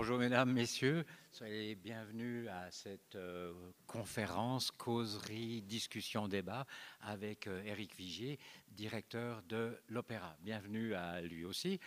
Bonjour mesdames, messieurs, soyez bienvenus à cette euh, conférence, causerie, discussion, débat avec euh, Éric Vigier, directeur de l'Opéra. Bienvenue à lui aussi.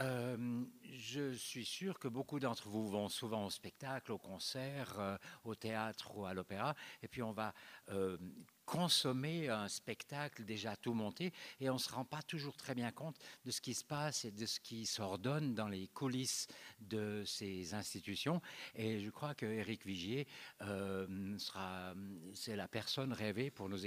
Euh, je suis sûr que beaucoup d'entre vous vont souvent au spectacle, au concert, euh, au théâtre ou à l'opéra, et puis on va euh, consommer un spectacle déjà tout monté, et on ne se rend pas toujours très bien compte de ce qui se passe et de ce qui s'ordonne dans les coulisses de ces institutions. Et je crois que Éric Vigier sera, c'est la personne rêvée pour nous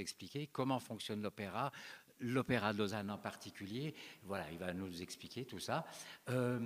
expliquer comment fonctionne l'opéra, l'Opéra de Lausanne en particulier. Voilà, il va nous expliquer tout ça. Euh,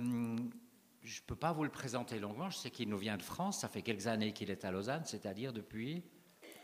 je ne peux pas vous le présenter longuement, je sais qu'il nous vient de France, ça fait quelques années qu'il est à Lausanne, c'est-à-dire depuis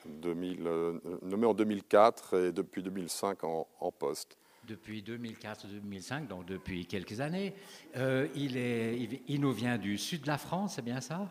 2000, euh, nommé en 2004 et depuis 2005 en, poste. Depuis 2004-2005, donc depuis quelques années. Euh, il, est, il, nous vient du sud de la France, c'est bien ça?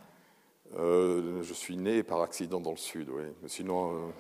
Je suis né par accident dans le sud, oui. Mais sinon,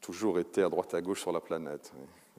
toujours été à droite à gauche sur la planète.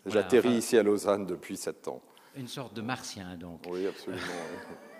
J'atterris ici à Lausanne depuis sept ans. Une sorte de martien, donc. Oui, absolument.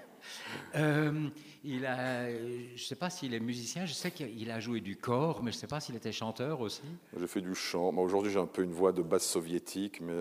Euh, il a, je ne sais pas s'il est musicien, je sais qu'il a joué du corps, mais je ne sais pas s'il était chanteur aussi. J'ai fait du chant. Aujourd'hui, j'ai un peu une voix de basse soviétique, mais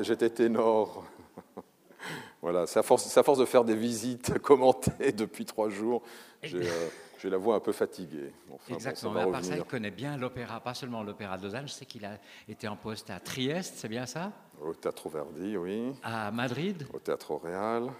j'étais ténor. voilà, c'est à, force, à force de faire des visites commentées depuis trois jours. J'ai euh, la voix un peu fatiguée. Exactement. Bon, à ça, il connaît bien l'opéra, pas seulement l'opéra de Lausanne. Je sais qu'il a été en poste à Trieste, c'est bien ça? Au Théâtre Verdi, oui. À Madrid? Au Théâtre Real.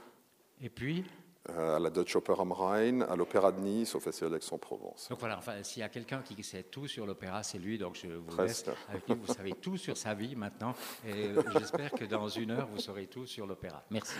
Et puis euh, à la Deutsche Oper am Rhein, à l'Opéra de Nice, au Festival d'Aix-en-Provence. Donc voilà, enfin, s'il y a quelqu'un qui sait tout sur l'opéra, c'est lui. Donc je vous laisse avec lui. Vous savez tout sur sa vie maintenant. Et j'espère que dans une heure, vous saurez tout sur l'opéra. Merci.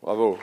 Bravo.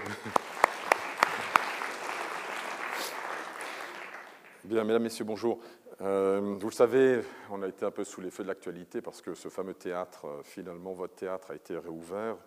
Bien, mesdames, messieurs, bonjour. Euh, vous le savez, on a été un peu sous les feux de l'actualité parce que ce fameux théâtre, euh, finalement, votre théâtre a été réouvert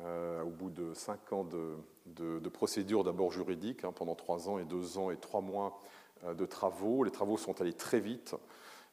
euh, au bout de cinq ans de, de, procédure d'abord juridique, hein, pendant trois ans et deux ans et trois mois de travaux. Les travaux sont allés très vite.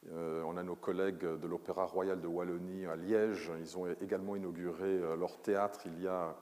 on a nos collègues de l'Opéra Royal de Wallonie à Liège. Ils ont également inauguré leur théâtre il y a,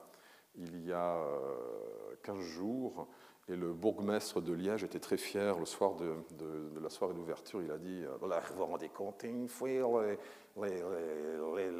il y a 15 jours. Et le bourgmestre de Liège était très fier le soir de, la soirée d'ouverture. Il a dit euh, Vous vous rendez compte, une fois,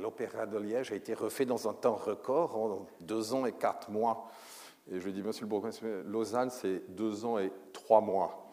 l'opéra de Liège a été refait dans un temps record, en deux ans et quatre mois. Et je lui ai dit Monsieur le bourgmestre, Lausanne, c'est deux ans et trois mois.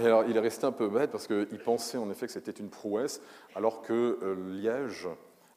Et alors, il est resté un peu bête parce qu'il pensait en effet que c'était une prouesse, alors que euh, Liège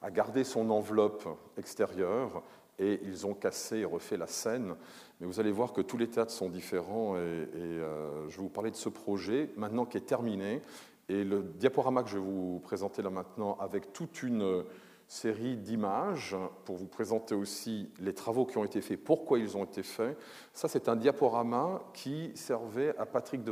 a gardé son enveloppe extérieure et ils ont cassé et refait la scène. Mais vous allez voir que tous les théâtres sont différents et, euh, je vais vous parler de ce projet maintenant qui est terminé. Et le diaporama que je vais vous présenter là maintenant avec toute une série d'images pour vous présenter aussi les travaux qui ont été faits, pourquoi ils ont été faits. Ça, c'est un diaporama qui servait à Patrick de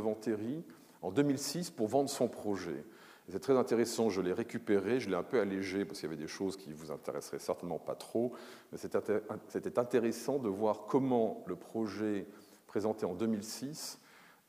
Ventéry en 2006 pour vendre son projet. C'est très intéressant, je l'ai récupéré, je l'ai un peu allégé parce qu'il y avait des choses qui vous intéresseraient certainement pas trop, mais c'était intéressant de voir comment le projet présenté en 2006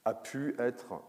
a pu être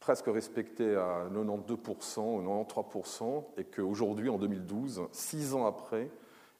presque respecté à 92% ou 93%, et qu'aujourd'hui, en 2012, six ans après,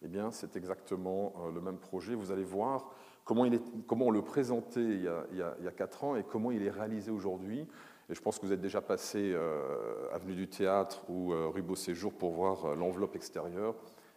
eh c'est exactement euh, le même projet. Vous allez voir comment, on le présentait il y a quatre ans et comment il est réalisé aujourd'hui. Et je pense que vous êtes déjà passé euh, avenue du Théâtre ou euh, rue Beau Séjour pour voir euh, l'enveloppe extérieure.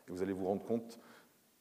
Et vous allez vous rendre compte,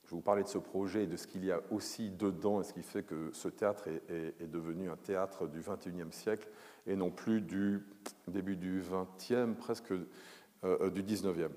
je vais vous parler de ce projet et de ce qu'il y a aussi dedans et ce qui fait que ce théâtre est, devenu un théâtre du XXIe siècle et non plus du début du XXe, presque du XIXe.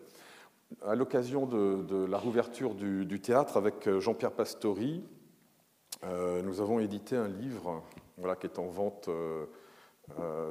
À l'occasion de, la rouverture du, théâtre avec Jean-Pierre Pastori, nous avons édité un livre qui est en vente euh,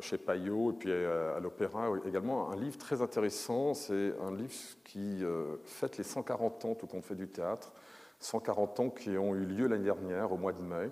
chez Payot et puis euh, à, l'Opéra également. Un livre très intéressant, c'est un livre qui euh, fête les 140 ans tout compte fait du théâtre, 140 ans qui ont eu lieu l'année dernière, au mois de mai,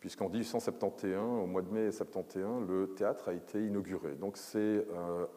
puisqu'en 1871, au mois de mai 71, le théâtre a été inauguré. Donc c'est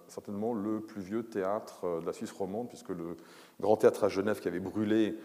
certainement le plus vieux théâtre de la Suisse romande, puisque le grand théâtre à Genève qui avait brûlé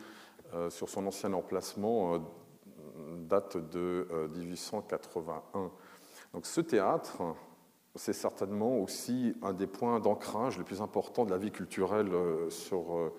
sur son ancien emplacement date de 1881. Donc ce théâtre, c'est certainement aussi un des points d'ancrage les plus importants de la vie culturelle euh, sur euh,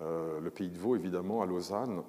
euh, le pays de Vaud, évidemment, à Lausanne.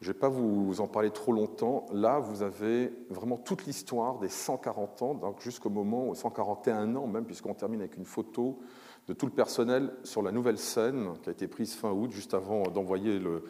Je ne vais pas vous en parler trop longtemps. Là, vous avez vraiment toute l'histoire des 140 ans, donc jusqu'au moment, 141 ans même, puisqu'on termine avec une photo de tout le personnel sur la nouvelle scène qui a été prise fin août, juste avant d'envoyer le,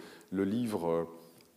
livre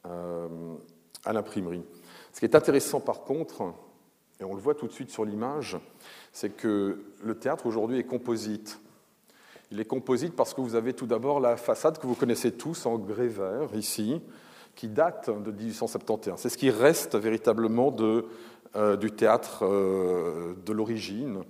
à l'imprimerie. Ce qui est intéressant par contre, et on le voit tout de suite sur l'image, c'est que le théâtre aujourd'hui est composite. Il est composite parce que vous avez tout d'abord la façade que vous connaissez tous en grès vert ici, qui date de 1871. C'est ce qui reste véritablement euh, du théâtre euh, de l'origine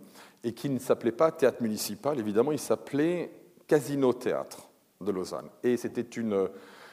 et qui ne s'appelait pas théâtre municipal, évidemment, il s'appelait Casino Théâtre de Lausanne. Et c'était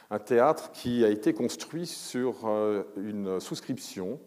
un théâtre qui a été construit sur euh, une souscription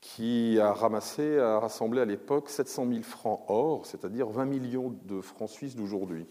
qui a ramassé, a rassemblé à l'époque 700 000 francs or, c'est-à-dire 20 millions de francs suisses d'aujourd'hui.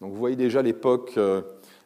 Donc vous voyez déjà à l'époque euh,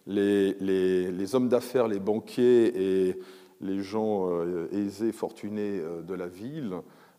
les, hommes d'affaires, les banquiers et les gens euh, aisés, fortunés euh, de la ville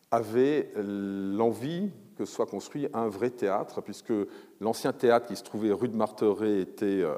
avaient l'envie que soit construit un vrai théâtre, puisque l'ancien théâtre qui se trouvait rue de Marteret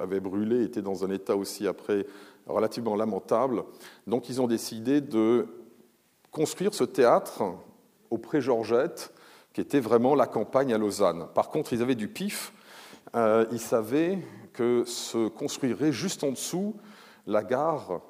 avait brûlé, était dans un état aussi après relativement lamentable. Donc ils ont décidé de construire ce théâtre au Pré-Georgette, qui était vraiment la campagne à Lausanne. Par contre, ils avaient du pif. Euh, ils savaient que se construirait juste en dessous la gare,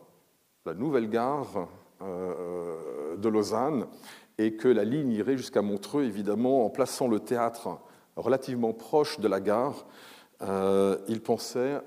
la nouvelle gare euh, de Lausanne, et que la ligne irait jusqu'à Montreux, évidemment, en plaçant le théâtre relativement proche de la gare. Euh, ils pensaient,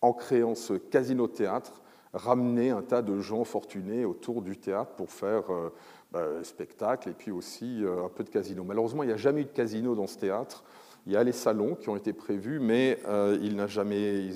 en créant ce casino-théâtre, ramener un tas de gens fortunés autour du théâtre pour faire euh, bah, spectacle et puis aussi euh, un peu de casino. Malheureusement, il n'y a jamais eu de casino dans ce théâtre. Il y a les salons qui ont été prévus, mais euh, ils n'ont jamais,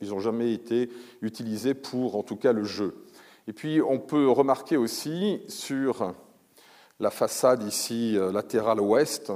jamais été utilisés pour, en tout cas, le jeu. Et puis, on peut remarquer aussi sur la façade ici latérale ouest,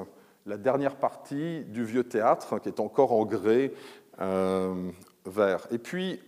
la dernière partie du vieux théâtre qui est encore en grès vert. Et puis,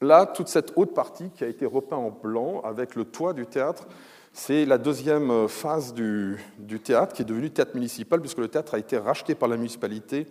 Là, toute cette haute partie qui a été repeinte en blanc avec le toit du théâtre, c'est la deuxième phase du, théâtre qui est devenu théâtre municipal puisque le théâtre a été racheté par la municipalité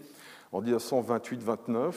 en 1928-29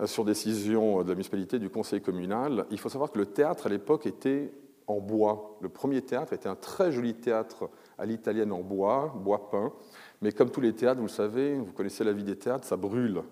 euh, sur décision de la municipalité du conseil communal. Il faut savoir que le théâtre à l'époque était en bois. Le premier théâtre était un très joli théâtre à l'italienne en bois, bois peint. Mais comme tous les théâtres, vous le savez, vous connaissez la vie des théâtres, ça brûle.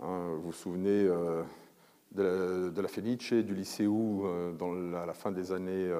Hein, vous vous souvenez euh, de la, Fenice, du euh, dans la, fin des années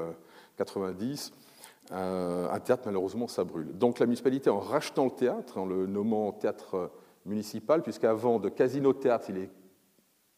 90. Euh, euh, un théâtre, malheureusement, ça brûle. Donc la municipalité, en rachetant le théâtre, en le nommant théâtre municipal, puisqu'avant de casino-théâtre, il,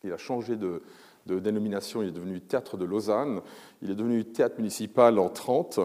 il, a changé de, dénomination, il est devenu théâtre de Lausanne, il est devenu théâtre municipal en 30,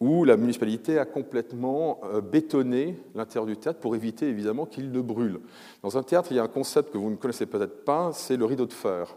où la municipalité a complètement bétonné l'intérieur du théâtre pour éviter évidemment qu'il ne brûle. Dans un théâtre, il y a un concept que vous ne connaissez peut-être pas, c'est le rideau de fer.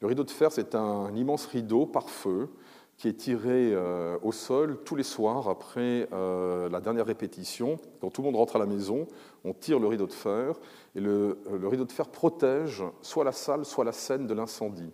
Le rideau de fer, c'est un immense rideau par feu qui est tiré euh, au sol tous les soirs après euh, la dernière répétition. Quand tout le monde rentre à la maison, on tire le rideau de fer et le, rideau de fer protège soit la salle, soit la scène de l'incendie.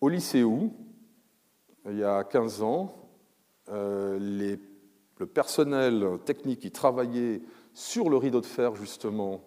Au lycée où, il y a 15 ans, euh, le personnel technique qui travaillait sur le rideau de fer justement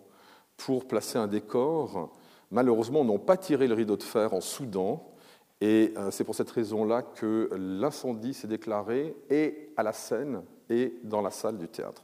pour placer un décor malheureusement, n'ont pas tiré le rideau de fer en Soudan. Et euh, c'est pour cette raison-là que l'incendie s'est déclaré et à la scène et dans la salle du théâtre.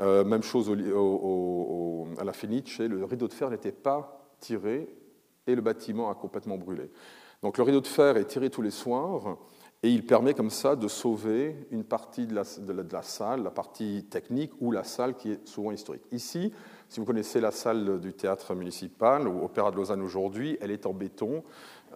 Euh, même chose à la Fenice, le rideau de fer n'était pas tiré et le bâtiment a complètement brûlé. Donc le rideau de fer est tiré tous les soirs et il permet comme ça de sauver une partie de la, de la salle, la partie technique ou la salle qui est souvent historique. Ici, si vous connaissez la salle du théâtre municipal, ou Opéra de Lausanne aujourd'hui, elle est en béton,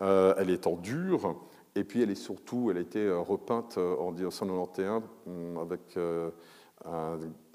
euh, elle est en dur, et puis elle est surtout, elle a été euh, repeinte euh, en 1991 avec,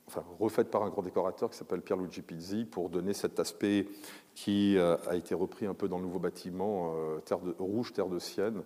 enfin, refaite par un grand décorateur qui s'appelle Pierluigi Pizzi pour donner cet aspect qui a été repris un peu dans le nouveau bâtiment terre rouge, terre de Sienne.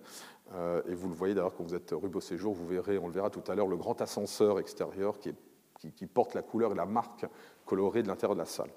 et vous le voyez d'ailleurs quand vous êtes rue Beauséjour, vous verrez, on le verra tout à l'heure, le grand ascenseur extérieur qui porte la couleur et la marque coloré de l'intérieur de la salle.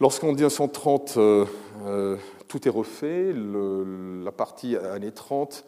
Lorsqu'en 1930, euh, euh, tout est refait, la partie années 30,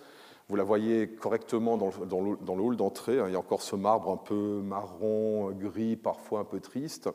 vous la voyez correctement dans le, hall d'entrée. Hein. il y a encore ce marbre un peu marron, gris, parfois un peu triste.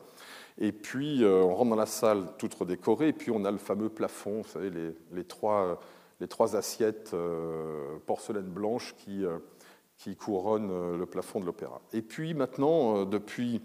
Et puis, euh, on rentre dans la salle toute redécorée, et puis on a le fameux plafond, vous savez, les, trois, assiettes porcelaine blanche qui couronnent le plafond de l'opéra. Et puis maintenant, depuis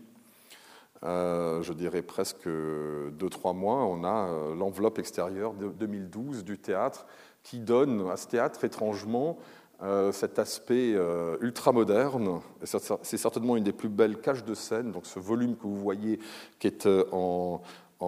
je dirais presque 2-3 mois, on a l'enveloppe extérieure de 2012 du théâtre qui donne à ce théâtre étrangement euh, cet aspect euh, ultra-moderne. C'est certainement une des plus belles cages de scène. Donc ce volume que vous voyez qui est euh, en,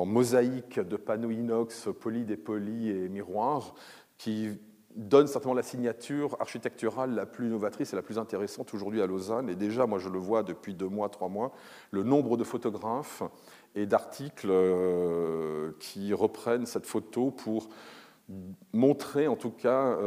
mosaïque de panneaux inox polis, dépolis et miroirs, qui donne certainement la signature architecturale la plus novatrice et la plus intéressante aujourd'hui à Lausanne. Et déjà, moi je le vois depuis deux mois, trois mois, le nombre de photographes et d'articles qui reprennent cette photo pour montrer en tout cas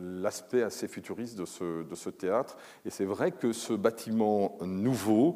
l'aspect assez futuriste de ce, de ce théâtre. Et c'est vrai que ce bâtiment nouveau,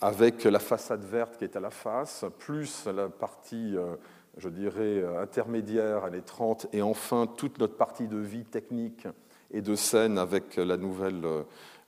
avec la façade verte qui est à la face, plus la partie, euh, je dirais, intermédiaire, années 30, et enfin toute notre partie de vie technique et de scène avec la nouvelle,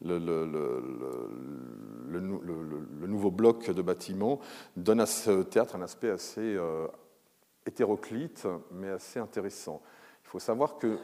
le, le, nouveau bloc de bâtiment, donne à ce théâtre un aspect assez euh, hétéroclite, mais assez intéressant. Il faut savoir que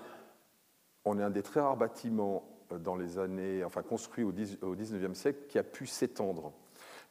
on est un des très rares bâtiments euh, dans les années, enfin construits au XIXe siècle qui a pu s'étendre.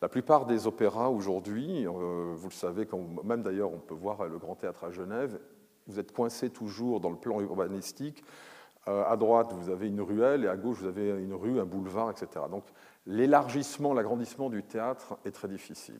La plupart des opéras aujourd'hui, euh, vous le savez, même d'ailleurs on peut voir le Grand Théâtre à Genève, vous êtes coincé toujours dans le plan urbanistique. Euh, à droite, vous avez une ruelle et à gauche, vous avez une rue, un boulevard, etc. Donc l'élargissement, l'agrandissement du théâtre est très difficile.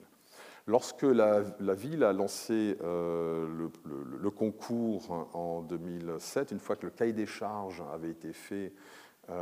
Lorsque la, ville a lancé euh, le, concours en 2007, une fois que le cahier des charges avait été fait,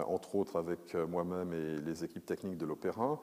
entre autres avec moi-même et les équipes techniques de l'Opéra,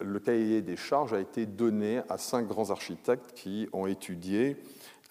le cahier des charges a été donné à cinq grands architectes qui ont étudié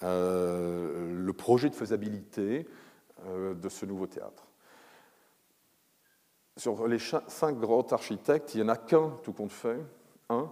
le projet de faisabilité de ce nouveau théâtre. Sur les cinq grands architectes, il n'y en a qu'un, tout compte fait, un,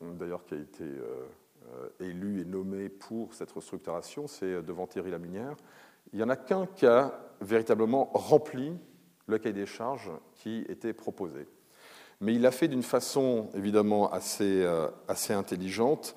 d'ailleurs qui a été euh, euh, élu et nommé pour cette restructuration, c'est euh, devant Thierry Lamunière. Il n'y en a qu'un qui a véritablement rempli le cahier des charges qui était proposé. Mais il l'a fait d'une façon évidemment assez, assez intelligente,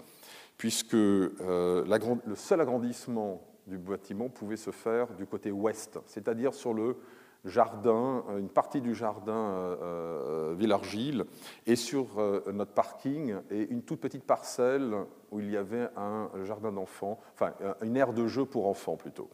puisque le seul agrandissement du bâtiment pouvait se faire du côté ouest, c'est-à-dire sur le jardin, euh, une partie du jardin euh, euh, Villargile, et sur notre parking, et une toute petite parcelle où il y avait un jardin d'enfants, enfin une aire de jeu pour enfants plutôt.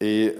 Et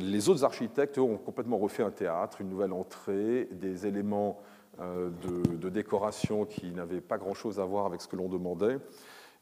les autres architectes ont complètement refait un théâtre, une nouvelle entrée, des éléments de, de, décoration qui n'avaient pas grand-chose à voir avec ce que l'on demandait.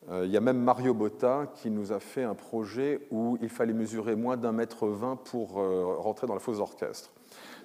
Euh, il y a même Mario Botta qui nous a fait un projet où il fallait mesurer moins d'un mètre vingt pour euh, rentrer dans la fosse d'orchestre.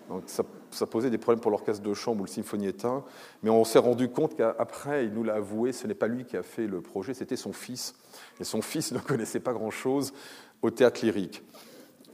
Donc ça, posait des problèmes pour l'orchestre de chambre ou le symphonietta, mais on s'est rendu compte qu'après, il nous l'a avoué, ce n'est pas lui qui a fait le projet, c'était son fils. Et son fils ne connaissait pas grand-chose au théâtre lyrique.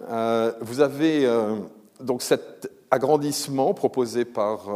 Euh, vous avez donc cet agrandissement proposé par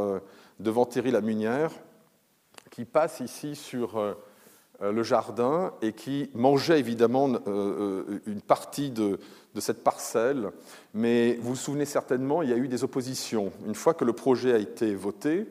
devant Thierry Lamunière, qui passe ici sur euh, le jardin et qui mangeait évidemment euh, euh, une partie de, cette parcelle. Mais vous vous souvenez certainement, il y a eu des oppositions. Une fois que le projet a été voté,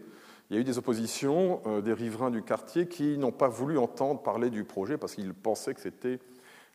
il y a eu des oppositions des riverains du quartier qui n'ont pas voulu entendre parler du projet parce qu'ils pensaient que, c'était,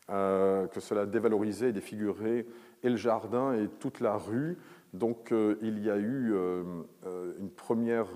que cela dévalorisait et défigurait et le jardin et toute la rue. Donc il y a eu une première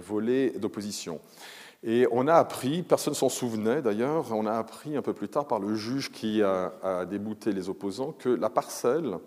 volée d'opposition. Et on a appris, personne ne s'en souvenait d'ailleurs, on a appris un peu plus tard par le juge qui a, débouté les opposants que la parcelle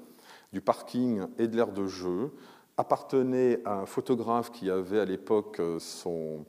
du parking et de l'aire de jeu appartenait à un photographe qui avait à l'époque son,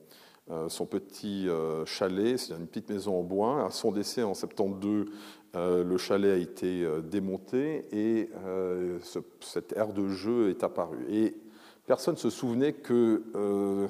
euh, son petit euh, chalet, c'est une petite maison en bois. À son décès en 72, euh, le chalet a été démonté et cette aire de jeu est apparue. Et personne ne se souvenait que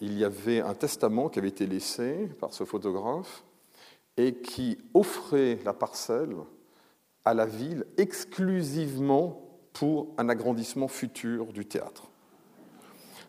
il y avait un testament qui avait été laissé par ce photographe et qui offrait la parcelle à la ville exclusivement pour un agrandissement futur du théâtre.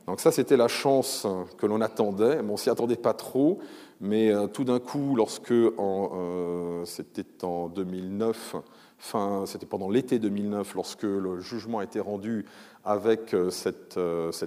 Donc ça, c'était la chance que l'on attendait. on s'y attendait pas trop, mais euh, tout d'un coup, lorsque euh, c'était en 2009, enfin, c'était pendant l'été 2009, lorsque le jugement a été rendu avec euh, cette,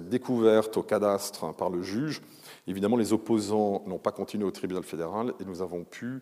découverte au cadastre par le juge, évidemment, les opposants n'ont pas continué au tribunal fédéral et nous avons pu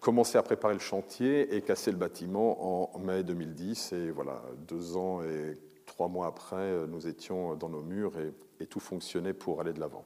commencé à préparer le chantier et cassé le bâtiment en mai 2010. Et voilà, deux ans et trois mois après, nous étions dans nos murs et, tout fonctionnait pour aller de l'avant.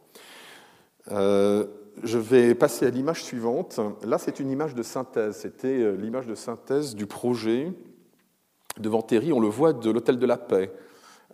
Je vais passer à l'image suivante. Là, c'est une image de synthèse. C'était euh, l'image de synthèse du projet devant Terry. On le voit de l'Hôtel de la Paix.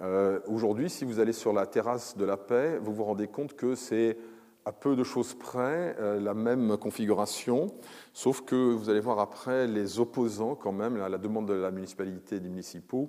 Euh, aujourd'hui, si vous allez sur la terrasse de la Paix, vous vous rendez compte que c'est à peu de choses près la même configuration, sauf que vous allez voir après les opposants quand même, à la demande de la municipalité et des municipaux,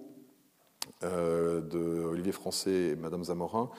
de Olivier Français et Madame Zamorin,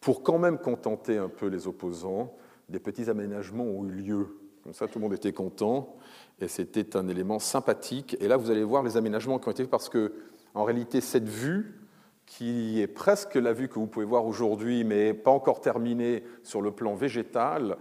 pour quand même contenter un peu les opposants, des petits aménagements ont eu lieu. Comme ça, tout le monde était content et c'était un élément sympathique. Et là, vous allez voir les aménagements qui ont été faits parce que, en réalité, cette vue, qui est presque la vue que vous pouvez voir aujourd'hui, mais pas encore terminée sur le plan végétal,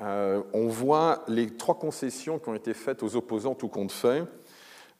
euh, on voit les trois concessions qui ont été faites aux opposants, tout compte fait.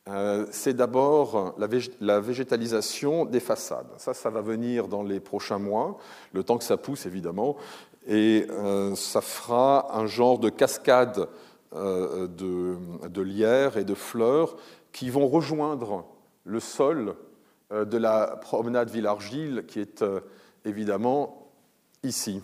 Euh, c'est d'abord la végétalisation des façades. Ça, ça va venir dans les prochains mois, le temps que ça pousse évidemment, et euh, ça fera un genre de cascade euh, de, lierre et de fleurs qui vont rejoindre le sol de la promenade Villargile qui est évidemment ici.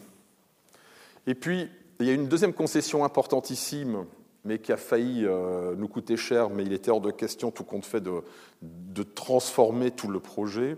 Et puis, il y a une deuxième concession importantissime mais qui a failli euh, nous coûter cher, mais il était hors de question, tout compte fait, de, de transformer tout le projet,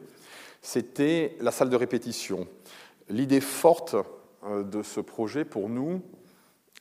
c'était la salle de répétition. L'idée forte euh, de ce projet pour nous,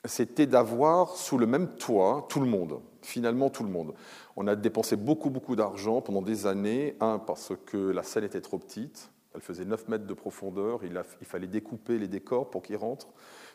c'était d'avoir sous le même toit tout le monde, finalement tout le monde. On a dépensé beaucoup, beaucoup d'argent pendant des années, un, parce que la salle était trop petite, elle faisait 9 mètres de profondeur, il, il fallait découper les décors pour qu'ils rentrent.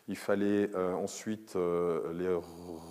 Il fallait euh, ensuite euh, les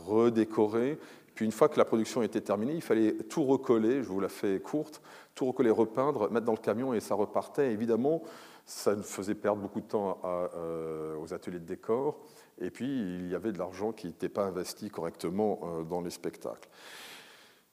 redécorer. Puis une fois que la production était terminée, il fallait tout recoller, je vous la fais courte, tout recoller, repeindre, mettre dans le camion et ça repartait. évidemment, ça faisait perdre beaucoup de temps euh, aux ateliers de décor. Et puis, il y avait de l'argent qui n'était pas investi correctement dans les spectacles.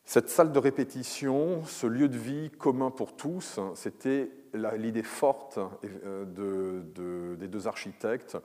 Cette salle de répétition, ce lieu de vie commun pour tous, c'était l'idée forte des deux architectes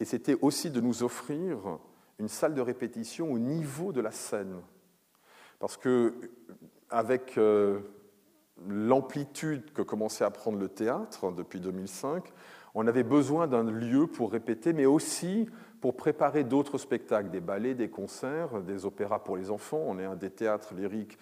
et c'était aussi de nous offrir une salle de répétition au niveau de la scène. Parce que, avec euh, l'amplitude que commençait à prendre le théâtre depuis 2005, on avait besoin d'un lieu pour répéter, mais aussi pour préparer d'autres spectacles, des ballets, des concerts, des opéras pour les enfants. On est un des théâtres lyriques,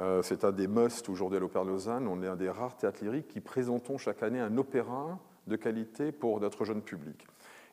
euh, c'est un des musts aujourd'hui à l'Opéra de Lausanne, on est un des rares théâtres lyriques qui présentons chaque année un opéra de qualité pour notre jeune public.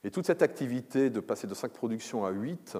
Et toute cette activité de passer de 5 productions à 8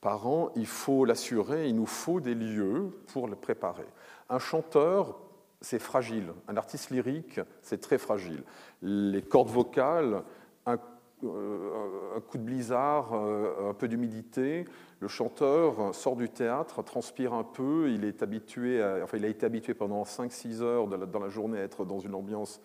par an, il faut l'assurer, il nous faut des lieux pour le préparer. Un chanteur, c'est fragile. Un artiste lyrique, c'est très fragile. Les cordes vocales, un, euh, coup de blizzard, euh, un peu d'humidité, le chanteur sort du théâtre, transpire un peu, il est habitué, enfin il a été habitué pendant 5-6 heures dans la journée à être dans une ambiance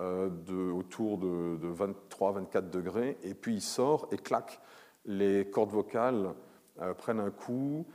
euh, de, autour de, 23-24 degrés, et puis il sort et claque, les cordes vocales prennent un coup,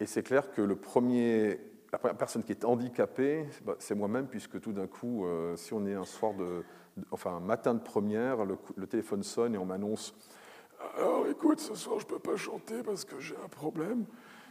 et c'est clair que le premier, la première personne qui est handicapée, bah, c'est moi-même, puisque tout d'un coup, euh, si on est un soir de, enfin un matin de première, le, téléphone sonne et on m'annonce alors écoute, ce soir je ne peux pas chanter parce que j'ai un problème.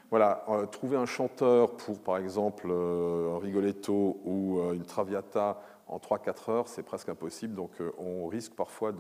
Voilà, trouver un chanteur pour par exemple un Rigoletto ou une Traviata en 3-4 heures, c'est presque impossible. Donc euh, on risque parfois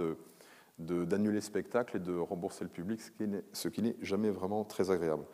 d'annuler le spectacle et de rembourser le public, ce qui n'est jamais vraiment très agréable.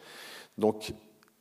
Donc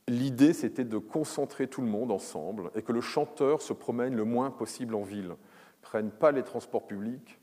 l'idée, c'était de concentrer tout le monde ensemble et que le chanteur se promène le moins possible en ville, prenne pas les transports publics,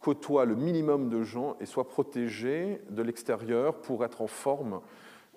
côtoie le minimum de gens et soit protégé de l'extérieur pour être en forme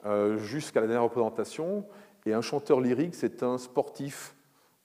euh, jusqu'à la dernière représentation. Et un chanteur lyrique, c'est un sportif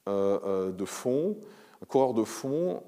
euh, de fond un coureur de fond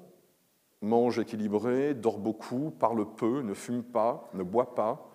mange équilibré, dort beaucoup, parle peu, ne fume pas, ne boit pas,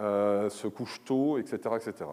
euh, se couche tôt, etc., etc.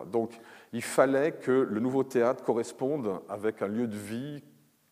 il fallait que le nouveau théâtre corresponde avec un lieu de vie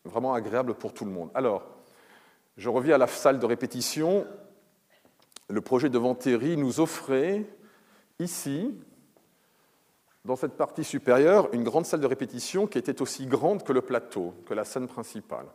vraiment agréable pour tout le monde. Alors, je reviens à la salle de répétition. Le projet de Ventéry nous offrait ici, dans cette partie supérieure, une grande salle de répétition qui était aussi grande que le plateau, que la scène principale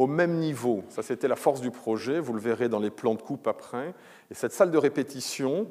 au même niveau. Ça, c'était la force du projet. Vous le verrez dans les plans de coupe après. Et cette salle de répétition,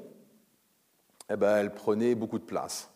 eh ben, elle prenait beaucoup de place.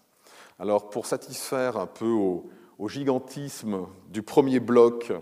Alors pour satisfaire un peu au, gigantisme du premier bloc,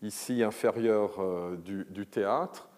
ici inférieur euh, du, théâtre,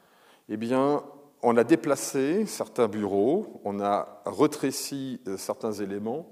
eh bien, on a déplacé certains bureaux, on a retréci euh, certains éléments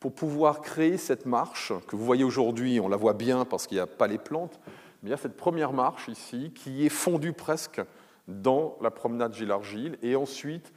pour pouvoir créer cette marche que vous voyez aujourd'hui, on la voit bien parce qu'il n'y a pas les plantes, mais il y a cette première marche ici qui est fondue presque dans la promenade Gilles-Argile. Et ensuite,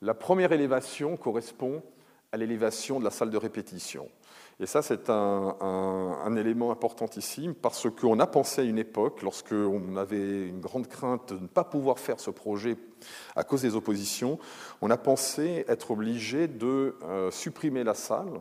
la première élévation correspond à l'élévation de la salle de répétition. Et ça, c'est un, élément importantissime parce qu'on a pensé à une époque, lorsqu'on avait une grande crainte de ne pas pouvoir faire ce projet à cause des oppositions, on a pensé être obligé de euh, supprimer la salle.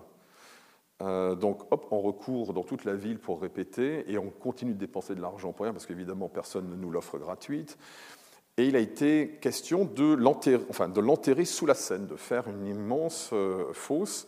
Euh, donc, hop, on recourt dans toute la ville pour répéter et on continue de dépenser de l'argent pour rien parce qu'évidemment, personne ne nous l'offre gratuite. Et il a été question de l'enterrer sous la Seine, de faire une immense euh, fosse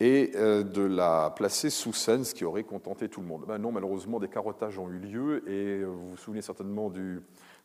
et euh, de la placer sous Seine, ce qui aurait contenté tout le monde. Ben non, malheureusement, des carottages ont eu lieu et euh, vous vous souvenez certainement du,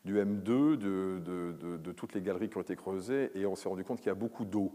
M2, de, toutes les galeries qui ont été creusées et on s'est rendu compte qu'il y a beaucoup d'eau.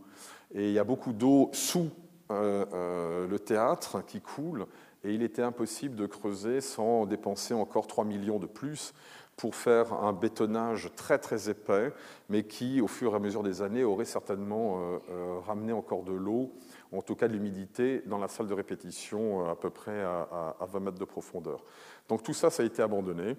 Et il y a beaucoup d'eau sous le théâtre qui coule et il était impossible de creuser sans dépenser encore 3 millions de plus pour faire un bétonnage très très épais, mais qui, au fur et à mesure des années, aurait certainement euh, euh, ramené encore de l'eau, en tout cas de l'humidité, dans la salle de répétition euh, à peu près à, 20 mètres de profondeur. Donc tout ça, ça a été abandonné.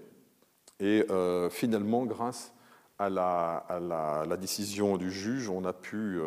Et finalement, grâce à la, décision du juge, on a pu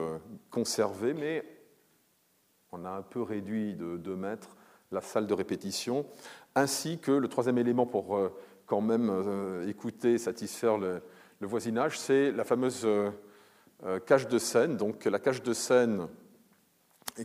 conserver, mais on a un peu réduit de 2 mètres la salle de répétition, ainsi que le troisième élément pour quand même euh, écouter, satisfaire le, voisinage, c'est la fameuse euh, euh, cage de scène. Donc la cage de scène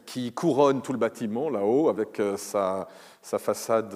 qui couronne tout le bâtiment là-haut avec sa, façade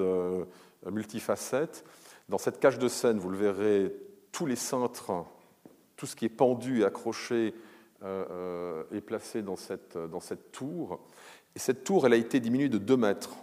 multifacette. Dans cette cage de scène, vous le verrez, tous les cintres, tout ce qui est pendu et accroché est placé dans cette, dans cette tour. Et cette tour, elle a été diminuée de 2 mètres.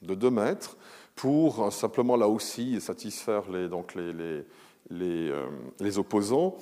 De 2 mètres pour simplement là aussi satisfaire les, donc les, les, euh, les, opposants.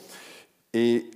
Et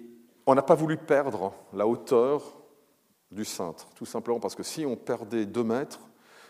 on n'a pas voulu perdre la hauteur du cintre, tout simplement parce que si on perdait deux mètres,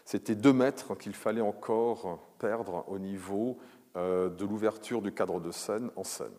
c'était deux mètres qu'il fallait encore perdre au niveau euh, de l'ouverture du cadre de scène en scène.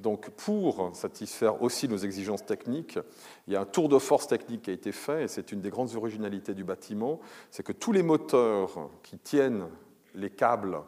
Donc pour satisfaire aussi nos exigences techniques, il y a un tour de force technique qui a été fait, et c'est une des grandes originalités du bâtiment, c'est que tous les moteurs qui tiennent les câbles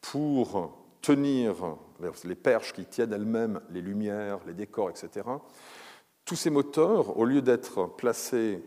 pour tenir les perches qui tiennent elles-mêmes les lumières, les décors, etc., tous ces moteurs, au lieu d'être placés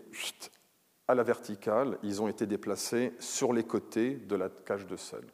à la verticale, ils ont été déplacés sur les côtés de la cage de scène.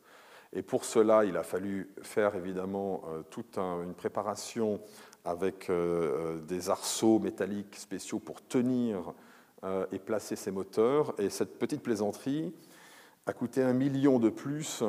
Et pour cela, il a fallu faire évidemment euh, toute une préparation avec euh, des arceaux métalliques spéciaux pour tenir euh, et placer ces moteurs. Et cette petite plaisanterie, a coûté un million de plus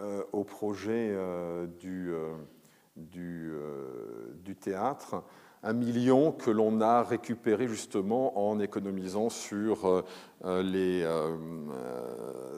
euh, au projet euh, euh, du, théâtre, un million que l'on a récupéré justement en économisant sur, les,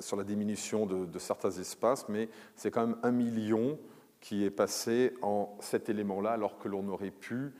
sur la diminution de, certains espaces, mais c'est quand même un million qui est passé en cet élément-là alors que l'on aurait pu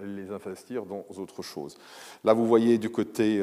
les investir dans autre chose. Là, vous voyez du côté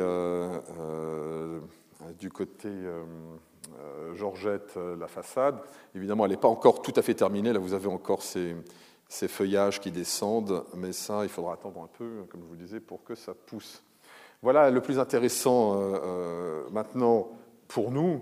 du côté euh, euh, Georgette, euh, la façade. Évidemment, elle n'est pas encore tout à fait terminée. Là, vous avez encore ces, feuillages qui descendent, mais ça, il faudra attendre un peu, comme je vous disais, pour que ça pousse. Voilà le plus intéressant maintenant pour nous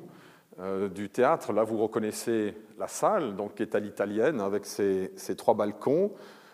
du théâtre. Là, vous reconnaissez la salle, donc, qui est à l'italienne, avec ses, ses, trois balcons.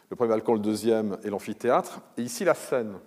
Le premier balcon, le deuxième et l'amphithéâtre. Et ici, la scène.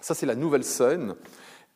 Ça, c'est la nouvelle scène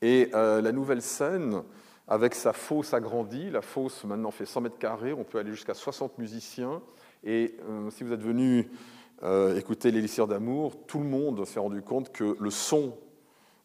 et euh, la nouvelle scène, avec sa fosse agrandie, la fosse maintenant fait 100 mètres carrés, on peut aller jusqu'à 60 musiciens. Et euh, si vous êtes venu euh, écouter l'élixir d'amour, tout le monde s'est rendu compte que le son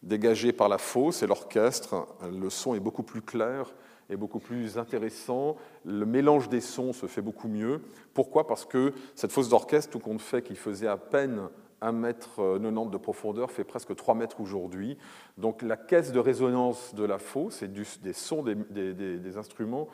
dégagé par la fosse et l'orchestre, le son est beaucoup plus clair et beaucoup plus intéressant. Le mélange des sons se fait beaucoup mieux. Pourquoi? Parce que cette fosse d'orchestre, tout compte fait qu'il faisait à peine 1 mètre 90 de profondeur fait presque 3 mètres aujourd'hui. Donc la caisse de résonance de la fosse et des sons des, instruments euh,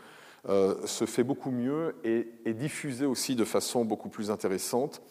se fait beaucoup mieux et est diffusée aussi de façon beaucoup plus intéressante.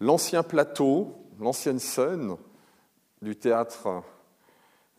L'ancien plateau, l'ancienne scène du théâtre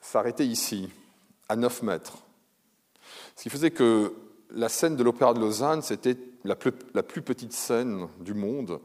s'arrêtait ici, à 9 mètres. Ce qui faisait que la scène de l'Opéra de Lausanne, c'était la plus, petite scène du monde.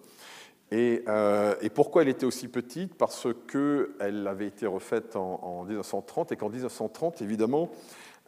Et, euh, et pourquoi elle était aussi petite? Parce qu'elle avait été refaite en, en 1930 et qu'en 1930, évidemment,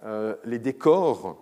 euh, les décors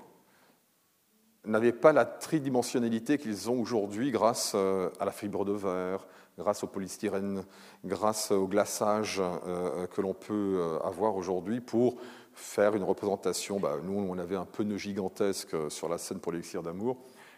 n'avaient pas la tridimensionnalité qu'ils ont aujourd'hui grâce euh, à la fibre de verre, grâce au polystyrène, grâce au glaçage euh, que l'on peut avoir aujourd'hui pour faire une représentation. Bah, nous, on avait un pneu gigantesque sur la scène pour l'élixir d'amour,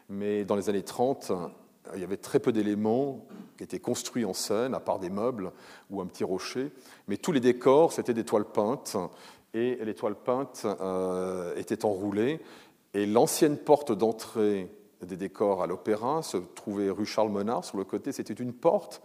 mais dans les années 30, il y avait très peu d'éléments qui étaient construits en scène, à part des meubles ou un petit rocher, mais tous les décors, c'était des toiles peintes, et les toiles peintes euh, étaient enroulées, et l'ancienne porte d'entrée des décors à l'opéra se trouvait rue Charles Monard, sur le côté, c'était une porte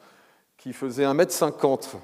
qui faisait 1,50 m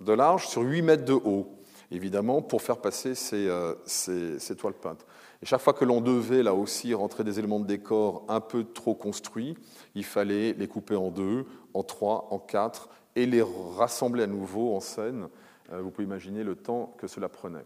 de large sur 8 mètres de haut, évidemment, pour faire passer ces, euh, ces, ces toiles peintes. Et chaque fois que l'on devait, là aussi, rentrer des éléments de décor un peu trop construits, il fallait les couper en deux, en trois, en quatre, et les rassembler à nouveau en scène. Euh, vous pouvez imaginer le temps que cela prenait.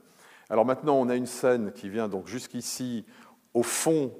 Alors maintenant, on a une scène qui vient donc jusqu'ici, au fond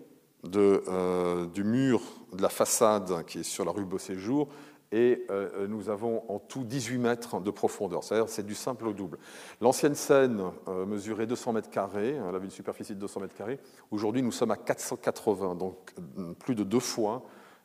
euh, du mur de la façade qui est sur la rue Beauséjour, et euh, nous avons en tout 18 mètres de profondeur, c'est-à-dire c'est du simple au double. L'ancienne scène euh, mesurait 200 mètres carrés, elle avait une superficie de 200 mètres carrés. Aujourd'hui, nous sommes à 480, donc plus de deux fois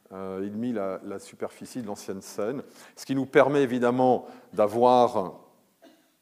et demi la, la superficie de l'ancienne scène, ce qui nous permet évidemment d'avoir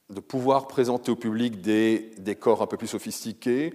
de pouvoir présenter au public des décors un peu plus sophistiqués,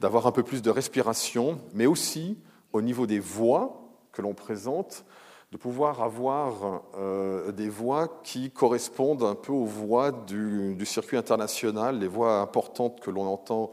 d'avoir un peu plus de respiration, mais aussi au niveau des voix que l'on présente, de pouvoir avoir euh, des voix qui correspondent un peu aux voix du, circuit international, les voix importantes que l'on entend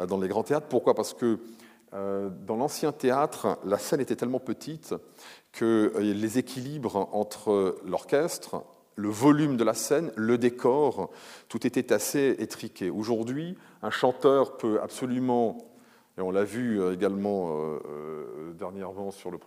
euh, dans les grands théâtres. Pourquoi? Parce que euh, dans l'ancien théâtre, la scène était tellement petite que les équilibres entre l'orchestre, le volume de la scène, le décor, tout était assez étriqué. Aujourd'hui, un chanteur peut absolument et on l'a vu euh, également euh, euh, dernièrement sur le,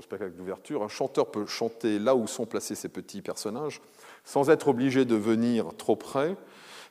spectacle d'ouverture, un chanteur peut chanter là où sont placés ces petits personnages sans être obligé de venir trop près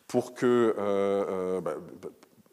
pour que... Bah, bah,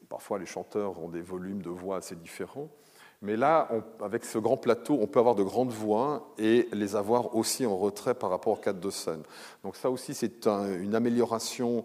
parfois les chanteurs ont des volumes de voix assez différents. Mais là, avec ce grand plateau, on peut avoir de grandes voix et les avoir aussi en retrait par rapport au cadre de scène. Donc ça aussi, c'est une amélioration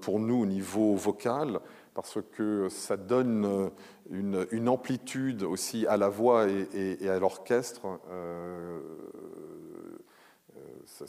pour nous au niveau vocal, parce que ça donne une, amplitude aussi à la voix et, à l'orchestre. Euh, euh,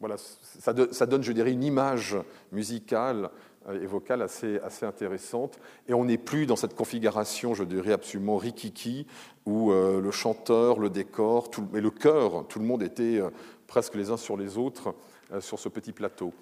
voilà, ça, donne, je dirais, une image musicale et vocale assez, assez intéressante. Et on n'est plus dans cette configuration, je dirais, absolument rikiki, où euh, le chanteur, le décor tout, et le chœur, tout le monde était presque les uns sur les autres sur ce petit plateau.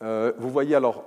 vous voyez alors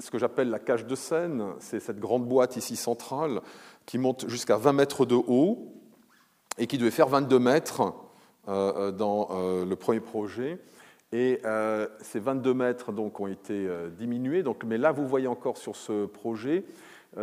ce que j'appelle la cage de scène, c'est cette grande boîte ici centrale qui monte jusqu'à 20 mètres de haut et qui devait faire 22 mètres euh, euh, dans euh, le premier projet. Et ces 22 mètres donc, ont été diminués. Donc, mais là, vous voyez encore sur ce projet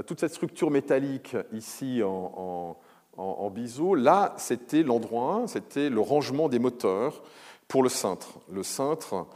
toute cette structure métallique ici en, en biseau. Là, c'était l'endroit 1, c'était le rangement des moteurs pour le cintre. Le cintre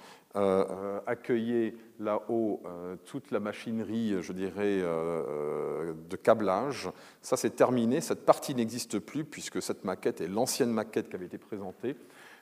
accueillait là-haut euh, toute la machinerie, je dirais, euh, de câblage. Ça, c'est terminé. Cette partie n'existe plus puisque cette maquette est l'ancienne maquette qui avait été présentée.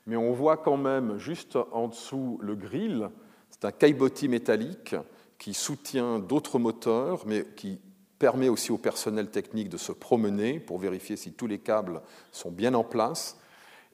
Mais on voit quand même juste en dessous le grill. C'est un caillebotis métallique qui soutient d'autres moteurs, mais qui permet aussi au personnel technique de se promener pour vérifier si tous les câbles sont bien en place.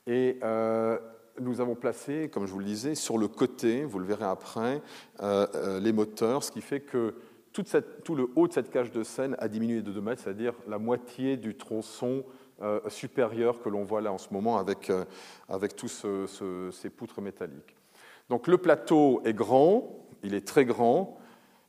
Et euh, nous avons placé, comme je vous le disais, sur le côté, vous le verrez après, euh, euh, les moteurs, ce qui fait que tout le haut de cette cage de scène a diminué de 2 mètres, c'est-à-dire la moitié du tronçon euh, supérieur que l'on voit là en ce moment avec, avec tous ces poutres métalliques. Donc le plateau est grand, il est très grand.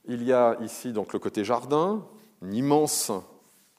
Il y a ici donc le côté jardin, une immense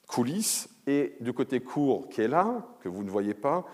coulisse, et du côté court qui est là, que vous ne voyez pas,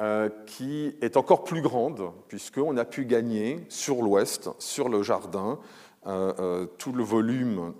euh, qui est encore plus grande, puisqu'on a pu gagner sur l'ouest, sur le jardin, euh, euh, tout le volume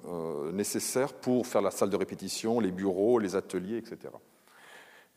nécessaire pour faire la salle de répétition, les bureaux, les ateliers, etc.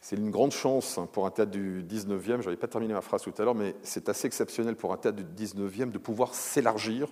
C'est une grande chance pour un théâtre du 19e, je n'avais pas terminé ma phrase tout à l'heure, mais c'est assez exceptionnel pour un théâtre du 19e de pouvoir s'élargir,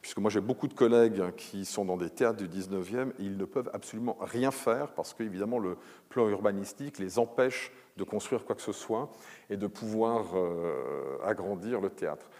puisque moi j'ai beaucoup de collègues qui sont dans des théâtres du 19e, et ils ne peuvent absolument rien faire, parce qu'évidemment le plan urbanistique les empêche de construire quoi que ce soit et de pouvoir euh, agrandir le théâtre.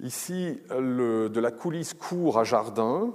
Ici, de la coulisse court à jardin,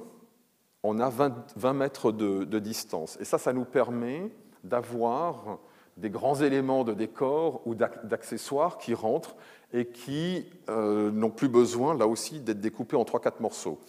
on a 20, mètres de, distance. Et ça, ça nous permet d'avoir des grands éléments de décor ou d'accessoires qui rentrent et qui euh, n'ont plus besoin, là aussi, d'être découpés en 3-4 morceaux.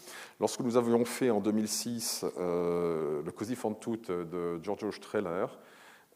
Lorsque nous avions fait en 2006 euh, le Così fan de Giorgio Strehler,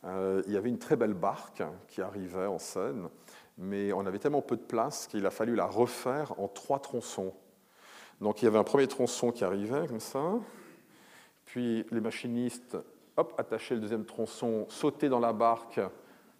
euh, il y avait une très belle barque qui arrivait en scène, mais on avait tellement peu de place qu'il a fallu la refaire en trois tronçons. Donc il y avait un premier tronçon qui arrivait comme ça, puis les machinistes hop, attachaient le deuxième tronçon, sautaient dans la barque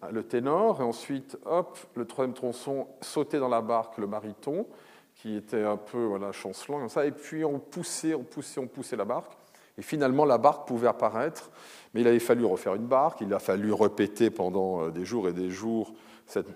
le ténor, et ensuite, hop, le troisième tronçon, sautait dans la barque le mariton, qui était un peu voilà, chancelant, comme ça, et puis on poussait, on poussait, on poussait la barque, et finalement la barque pouvait apparaître, mais il avait fallu refaire une barque, il a fallu répéter pendant euh, des jours et des jours cette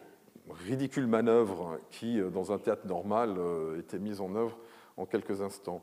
ridicule manœuvre qui, euh, dans un théâtre normal, euh, était mise en œuvre en quelques instants.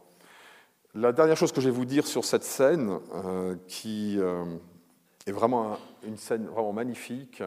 La dernière chose que je vais vous dire sur cette scène, euh, qui euh, est vraiment une scène vraiment magnifique,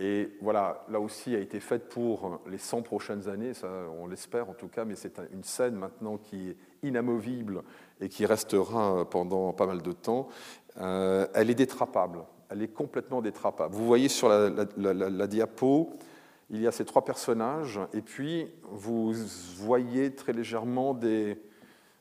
et voilà, là aussi a été faite pour les 100 prochaines années, on l'espère en tout cas, mais c'est une scène maintenant qui est inamovible et qui restera pendant pas mal de temps. Euh, elle est détrapable, elle est complètement détrapable. Vous voyez sur la diapo, il y a ces trois personnages, et puis vous voyez très légèrement des,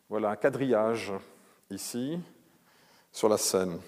voilà un quadrillage ici sur la scène.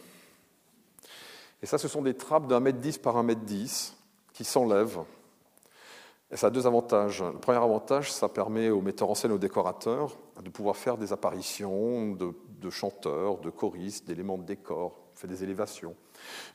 Et ça, ce sont des trappes d'un mètre dix par un mètre dix qui s'enlèvent. Et ça a deux avantages. Le premier avantage, ça permet aux metteurs en scène, aux décorateurs, de pouvoir faire des apparitions de, chanteurs, de choristes, d'éléments de décor, on fait des élévations.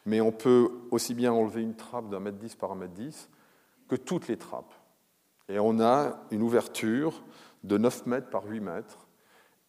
Mais on peut aussi bien enlever une trappe d'un mètre dix par un mètre dix que toutes les trappes. Et on a une ouverture de 9 mètres par 8 mètres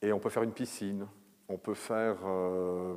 et on peut faire une piscine, on peut faire euh,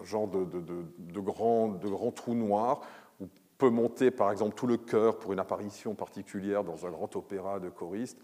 un genre de, grands, de grands trous noirs, on peut monter par exemple tout le chœur pour une apparition particulière dans un grand opéra de choriste,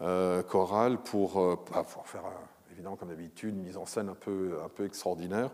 euh, chorale, pour, euh, bah, faire, évidemment comme d'habitude, une mise en scène un peu, extraordinaire.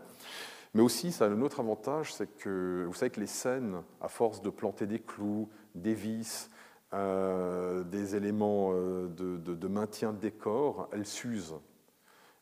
Mais aussi, ça a un autre avantage, c'est que vous savez que les scènes, à force de planter des clous, des vis, des éléments de, de, maintien de décor, elles s'usent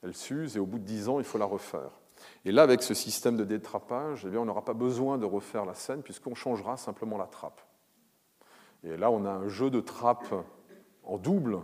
elle s'use et au bout de dix ans, il faut la refaire. Et là, avec ce système de détrapage, eh bien, on n'aura pas besoin de refaire la scène puisqu'on changera simplement la trappe. Et là, on a un jeu de trappes en double.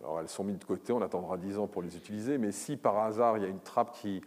Alors, elles sont mises de côté, on attendra dix ans pour les utiliser, mais si par hasard, il y a une trappe qui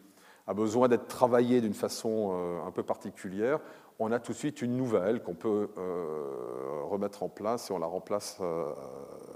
a besoin d'être travaillée d'une façon euh, un peu particulière, on a tout de suite une nouvelle qu'on peut euh, remettre en place et on la remplace euh,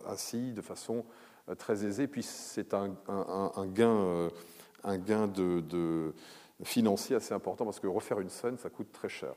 ainsi de façon très aisé, puis c'est un, gain, un gain euh, de, financier assez important parce que refaire une scène, ça coûte très cher.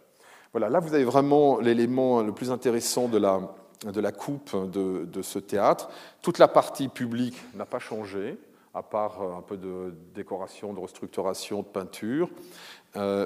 Voilà, là vous avez vraiment l'élément le plus intéressant de la, de la coupe de, de, ce théâtre. Toute la partie publique n'a pas changé, à part euh, un peu de décoration, de restructuration, de peinture.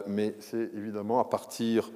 mais c'est évidemment à partir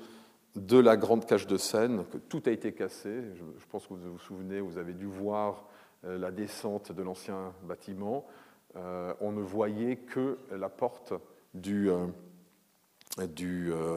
de la grande cage de scène que tout a été cassé. Je, pense que vous vous souvenez, vous avez dû voir euh, la descente de l'ancien bâtiment, euh, on ne voyait que la porte du, euh,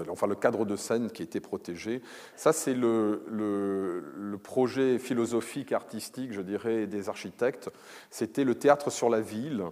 enfin le cadre de scène qui était protégé. Ça, c'est le, projet philosophique, artistique, je dirais, des architectes. C'était le théâtre sur la ville.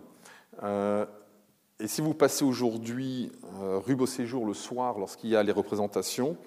et si vous passez aujourd'hui rue Beauséjour le soir, lorsqu'il y a les représentations,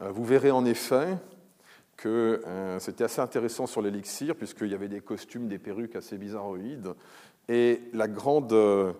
vous verrez en effet que euh, c'était assez intéressant sur l'élixir, puisqu'il y avait des costumes, des perruques assez bizarroïdes. Et la grande euh,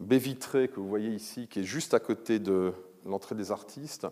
baie vitrée que vous voyez ici, qui est juste à côté de l'entrée des artistes,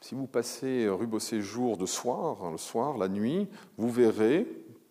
si vous passez rue Beauséjour de soir, hein, le soir, la nuit, vous verrez,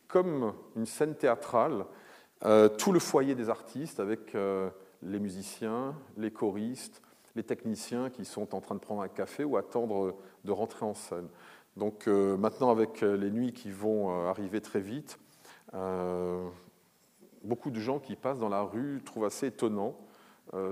comme une scène théâtrale, euh, tout le foyer des artistes avec les musiciens, les choristes, les techniciens qui sont en train de prendre un café ou attendre de rentrer en scène. Donc euh, maintenant, avec euh, les nuits qui vont euh, arriver très vite, beaucoup de gens qui passent dans la rue trouvent assez étonnant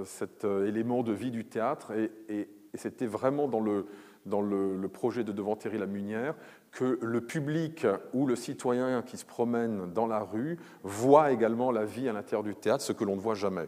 cet élément de vie du théâtre. Et, c'était vraiment dans le, dans le, projet de devant Thierry Lamunière que le public ou le citoyen qui se promène dans la rue voit également la vie à l'intérieur du théâtre, ce que l'on ne voit jamais.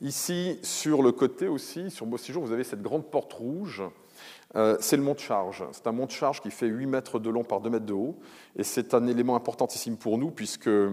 Ici, sur le côté aussi, sur Beau Séjour, vous avez cette grande porte rouge. Euh, c'est le mont de charge. C'est un mont de charge qui fait 8 mètres de long par 2 mètres de haut. Et c'est un élément importantissime pour nous, puisque euh,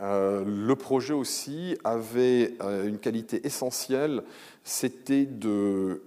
le projet aussi avait euh, une qualité essentielle, c'était de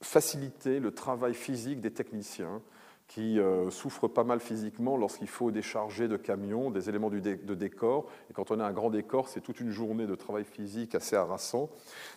faciliter le travail physique des techniciens qui souffrent pas mal physiquement lorsqu'il faut décharger de camions des éléments de décor. Et quand on a un grand décor, c'est toute une journée de travail physique assez harassant.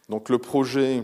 Donc le projet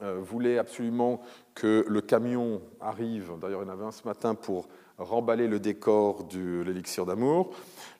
voulait absolument que le camion arrive, d'ailleurs il y en avait un ce matin pour remballer le décor de l'élixir d'amour.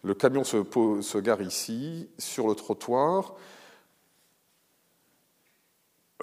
Le camion se, se gare ici, sur le trottoir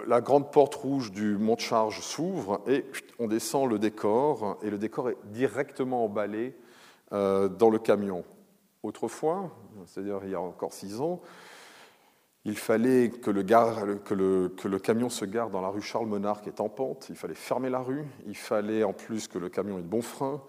la grande porte rouge du mont de charge s'ouvre et on descend le décor, et le décor est directement emballé euh, dans le camion. Autrefois, c'est-à-dire il y a encore six ans, il fallait que le, camion se gare dans la rue Charles Monard qui est en pente, il fallait fermer la rue, il fallait en plus que le camion ait de bons freins,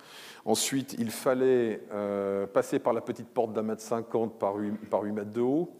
ensuite il fallait euh, passer par la petite porte d'un mètre cinquante par par 8 mètres de haut,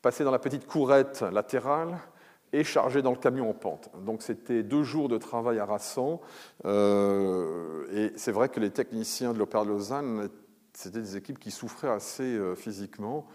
passer dans la petite courette latérale, et chargé dans le camion en pente. Donc c'était deux jours de travail harassant. Euh, et c'est vrai que les techniciens de l'Opéra de Lausanne, c'était des équipes qui souffraient assez euh, physiquement.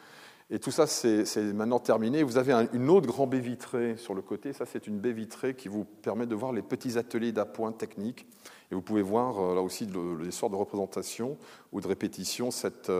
Et tout ça, c'est maintenant terminé. Vous avez une autre grande baie vitrée sur le côté. Ça, c'est une baie vitrée qui vous permet de voir les petits ateliers d'appoint technique. Et vous pouvez voir euh, là aussi les sortes de représentation ou de répétition, cet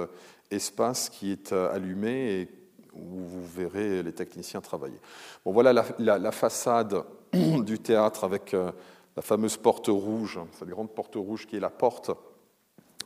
espace qui est allumé et où vous verrez les techniciens travailler. Bon, voilà la, façade du théâtre avec euh, la fameuse porte rouge, cette grande porte rouge qui est la porte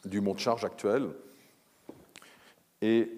du mont de charge actuel. Et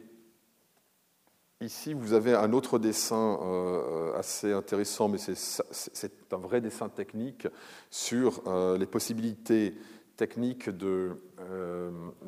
ici, vous avez un autre dessin euh, assez intéressant, mais c'est un vrai dessin technique sur euh, les possibilités techniques de,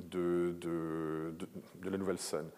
de, la nouvelle scène.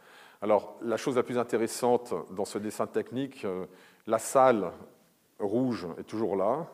Alors, la chose la plus intéressante dans ce dessin technique, euh, la salle rouge est toujours là.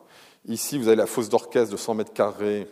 Ici, vous avez la fosse d'orchestre de 100 mètres carrés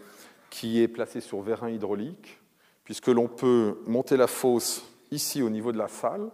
qui est placée sur vérin hydraulique, puisque l'on peut monter la fosse ici au niveau de la salle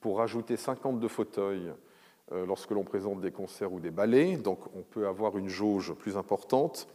pour rajouter 52 fauteuils euh, lorsque l'on présente des concerts ou des ballets, donc on peut avoir une jauge plus importante.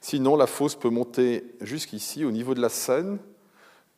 Sinon, la fosse peut monter jusqu'ici au niveau de la scène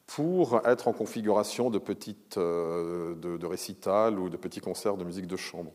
pour être en configuration de petites euh, de, ou de petits concerts de musique de chambre.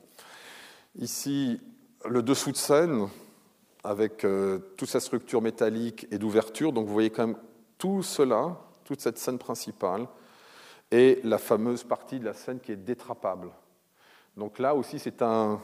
Ici, le dessous de scène, avec euh, toute sa structure métallique et d'ouverture. Donc vous voyez quand même tout cela, toute cette scène principale, et la fameuse partie de la scène qui est détrapable. Donc là aussi, c'est un,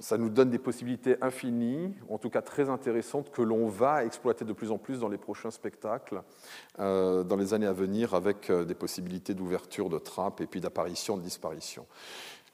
ça nous donne des possibilités infinies, en tout cas très intéressantes, que l'on va exploiter de plus en plus dans les prochains spectacles, euh, dans les années à venir, avec euh, des possibilités d'ouverture, de trappe et puis d'apparition, de disparition.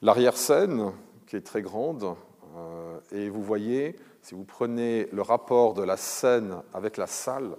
L'arrière-scène, qui est très grande, euh, et vous voyez, si vous prenez le rapport de la scène avec la salle,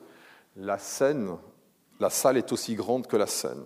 la scène, la salle est aussi grande que la scène.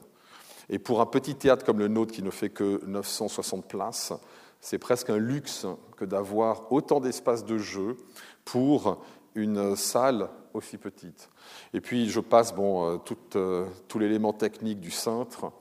Et pour un petit théâtre comme le nôtre qui ne fait que 960 places, c'est presque un luxe que d'avoir autant d'espace de jeu pour une salle aussi petite. Et puis je passe bon, euh, tout, euh, tout l'élément technique du cintre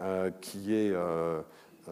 euh, qui est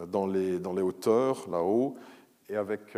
dans, les, dans les hauteurs, là-haut, et avec,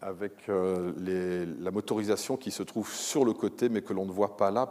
avec la motorisation qui se trouve sur le côté mais que l'on ne voit pas là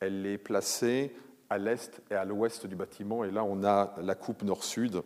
puisqu'elle est placée à l'est et à l'ouest du bâtiment. Et là, on a la coupe nord-sud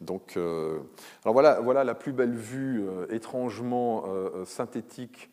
donc, euh, alors voilà, voilà la plus belle vue euh, étrangement euh, synthétique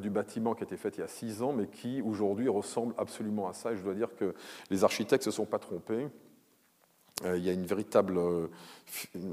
du bâtiment qui a été faite il y a six ans, mais qui aujourd'hui ressemble absolument à ça. Et je dois dire que les architectes ne se sont pas trompés. il y a une véritable.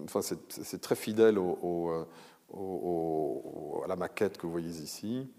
enfin, c'est très fidèle à la maquette que vous voyez ici.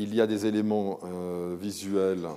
Il y a des éléments visuels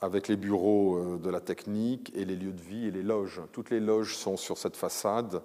avec les bureaux euh, de la technique et les lieux de vie et les loges. Toutes les loges sont sur cette façade,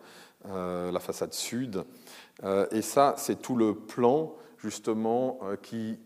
euh, la façade sud. Euh, et ça, c'est tout le plan, justement, qui.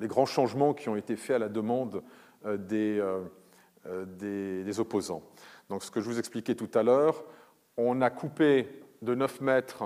Les grands changements qui ont été faits à la demande des, des, des, opposants. Donc, ce que je vous expliquais tout à l'heure, on a coupé de 9 mètres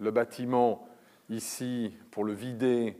le bâtiment ici pour le vider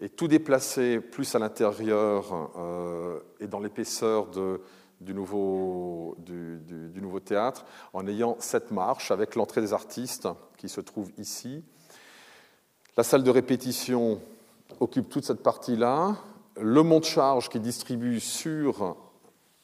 et tout déplacer plus à l'intérieur euh, et dans l'épaisseur du nouveau, théâtre, en ayant cette marche avec l'entrée des artistes qui se trouve ici. La salle de répétition occupe toute cette partie-là. Le monte-charge qui distribue sur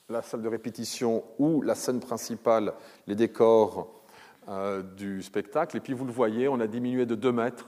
la salle de répétition ou la scène principale les décors euh, du spectacle. Et puis vous le voyez, on a diminué de 2 mètres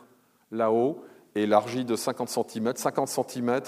là-haut élargi de 50 cm. 50 cm,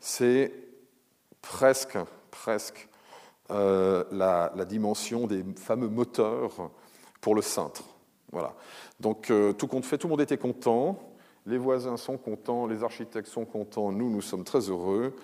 c'est presque, presque euh, la, dimension des fameux moteurs pour le cintre. Voilà. Donc euh, tout compte fait, tout le monde était content. Les voisins sont contents, les architectes sont contents, nous, nous sommes très heureux.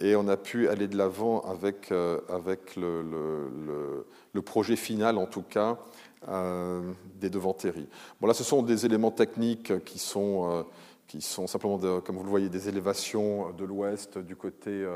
Et on a pu aller de l'avant avec, euh, avec le, projet final, en tout cas, des devanteries. Bon, là, ce sont des éléments techniques qui sont, euh, qui sont simplement, comme vous le voyez, des élévations de l'ouest du côté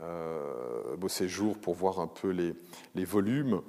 euh, Beau Séjour pour voir un peu les, volumes.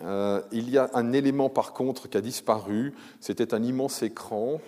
il y a un élément, par contre, qui a disparu. C'était un immense écran,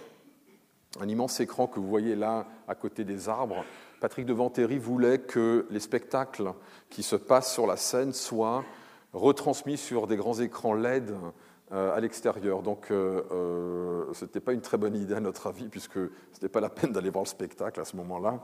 un immense écran que vous voyez là, à côté des arbres, Patrick de Vantéry voulait que les spectacles qui se passent sur la scène soient retransmis sur des grands écrans LED euh, à l'extérieur. Donc, euh, euh, ce n'était pas une très bonne idée à notre avis, puisque ce n'était pas la peine d'aller voir le spectacle à ce moment-là.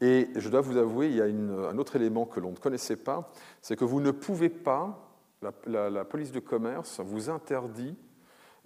Et je dois vous avouer, il y a un autre élément que l'on ne connaissait pas, c'est que vous ne pouvez pas, la, police de commerce vous interdit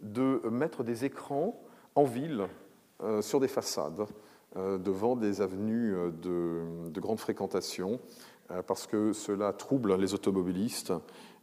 de mettre des écrans en ville sur des façades. Euh, devant des avenues euh, de, grande fréquentation, euh, parce que cela trouble les automobilistes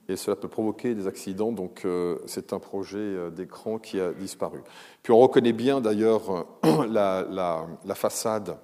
et cela peut provoquer des accidents. Donc c'est un projet d'écran qui a disparu. Puis on reconnaît bien d'ailleurs la, façade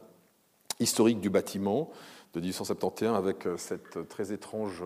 historique du bâtiment de 1871 avec cette très étrange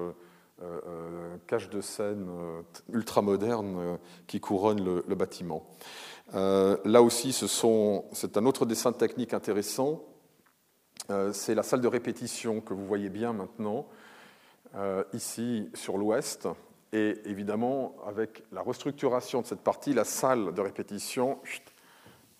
cage de scène ultramoderne qui couronne le bâtiment. Euh, là aussi, c'est un autre dessin technique intéressant. Euh, c'est la salle de répétition que vous voyez bien maintenant, euh, ici sur l'ouest. Et évidemment, avec la restructuration de cette partie, la salle de répétition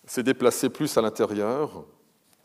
s'est déplacée plus à l'intérieur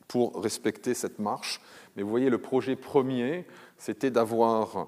pour respecter cette marche. Mais vous voyez, le projet premier, c'était d'avoir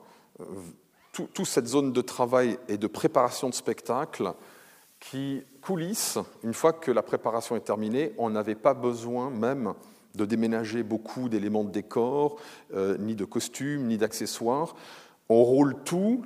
toute cette zone de travail et de préparation de spectacle qui coulissent, une fois que la préparation est terminée, on n'avait pas besoin même de déménager beaucoup d'éléments de décor, euh, ni de costumes, ni d'accessoires. On roule tout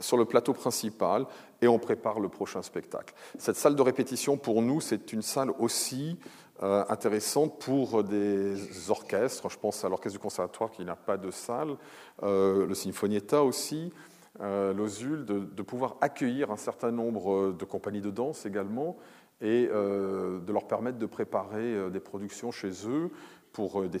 sur le plateau principal et on prépare le prochain spectacle. Cette salle de répétition, pour nous, c'est une salle aussi euh, intéressante pour des orchestres. Je pense à l'orchestre du conservatoire qui n'a pas de salle, euh, le Sinfonietta aussi. Euh, l'OSUL de, pouvoir accueillir un certain nombre de compagnies de danse également et de leur permettre de préparer des productions chez eux pour des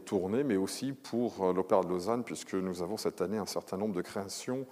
tournées, mais aussi pour l'Opéra de Lausanne, puisque nous avons cette année un certain nombre de créations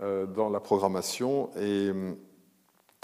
dans la programmation. Et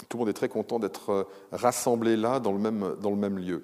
tout le monde est très content d'être rassemblé là, dans le même, dans le même lieu.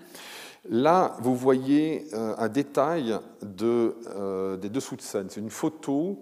Là, vous voyez un détail de, des dessous de scène. C'est une photo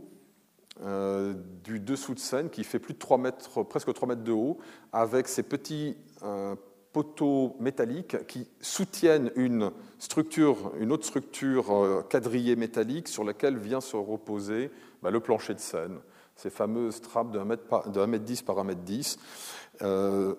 euh, du dessous de scène qui fait plus de 3 mètres, presque 3 mètres de haut, avec ces petits euh, poteaux métalliques qui soutiennent une structure, une autre structure euh, quadrillée métallique sur laquelle vient se reposer bah, le plancher de scène. Ces fameuses trappes de 1 mètre, de 1 mètre 10 par 1 mètre 10.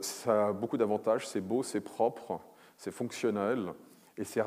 ça a beaucoup d'avantages, c'est beau, c'est propre, c'est fonctionnel et c'est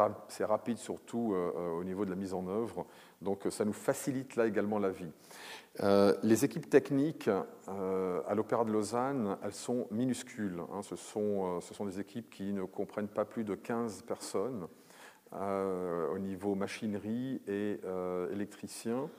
rapide surtout au niveau de la mise en œuvre. Donc ça nous facilite là également la vie. Euh, les équipes techniques euh, à l'Opéra de Lausanne, elles sont minuscules. Hein. ce, sont, euh, ce, sont, des équipes qui ne comprennent pas plus de 15 personnes au niveau machinerie et électricien.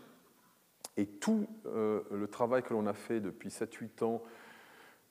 Et tout le travail que l'on a fait depuis 7-8 ans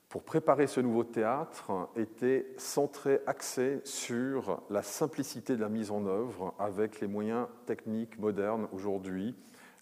pour préparer ce nouveau théâtre était centré, axé sur la simplicité de la mise en œuvre avec les moyens techniques modernes aujourd'hui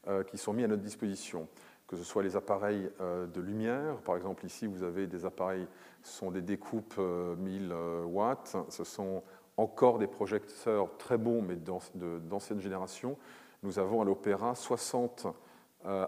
euh, qui sont mis à notre disposition, que ce soit les appareils euh, de lumière, par exemple ici vous avez des appareils, ce sont des découpes 1000 euh, watts, ce sont encore des projecteurs très bons mais d'ancienne génération. Nous avons à l'Opéra 60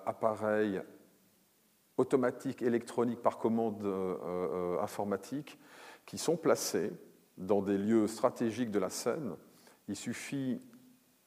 appareils automatiques électroniques par commande informatique qui sont placés dans des lieux stratégiques de la scène. Il suffit,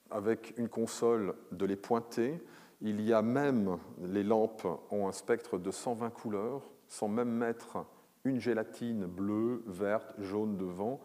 avec une console, de les pointer. Il y a même, les lampes ont un spectre de 120 couleurs, sans même mettre une gélatine bleue, verte, jaune devant.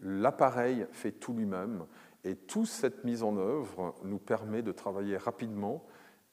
L'appareil fait tout lui-même. Et toute cette mise en œuvre nous permet de travailler rapidement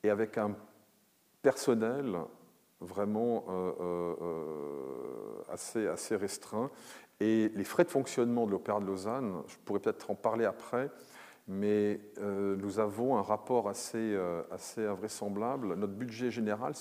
et avec un personnel vraiment euh, euh, euh, assez, restreint. Et les frais de fonctionnement de l'Opéra de Lausanne, je pourrais peut-être en parler après, mais nous avons un rapport assez, assez invraisemblable. Notre budget général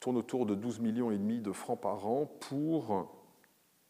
tourne autour de 12 millions et demi de francs par an pour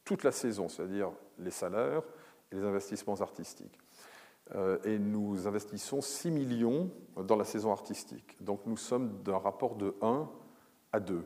toute la saison, c'est-à-dire les salaires et les investissements artistiques. Et nous investissons 6 millions dans la saison artistique. Donc nous sommes d'un rapport de 1 à deux.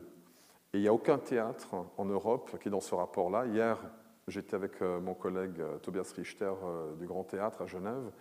Et il n'y a aucun théâtre en Europe qui est dans ce rapport-là. Hier, j'étais avec euh, mon collègue euh, Tobias Richter euh, du Grand Théâtre à Genève.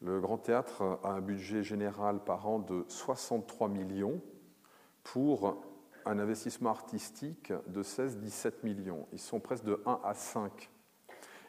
Le Grand Théâtre a un budget général par an de 63 millions pour un investissement artistique de 16-17 millions. Ils sont presque de 1 à 5.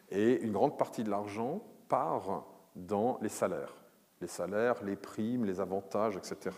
Et une grande partie de l'argent part dans les salaires les salaires, les primes, les avantages, etc.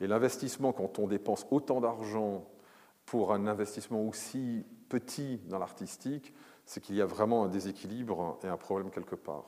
Et l'investissement, quand on dépense autant d'argent pour un investissement aussi petit dans l'artistique, c'est qu'il y a vraiment un déséquilibre et un problème quelque part.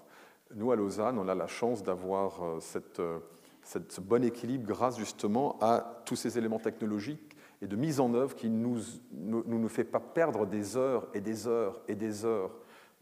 Nous, à Lausanne, on a la chance d'avoir euh, euh, cette, ce bon équilibre grâce justement à tous ces éléments technologiques et de mise en œuvre qui ne nous, nous, nous, fait pas perdre des heures et des heures et des heures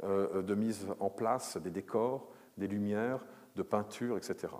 euh, de mise en place des décors, des lumières, de peinture, etc.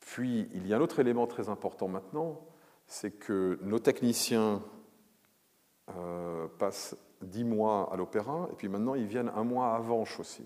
Puis, il y a un autre élément très important maintenant, c'est que nos techniciens euh, passent dix mois à l'opéra, et puis maintenant ils viennent un mois à Avanche aussi.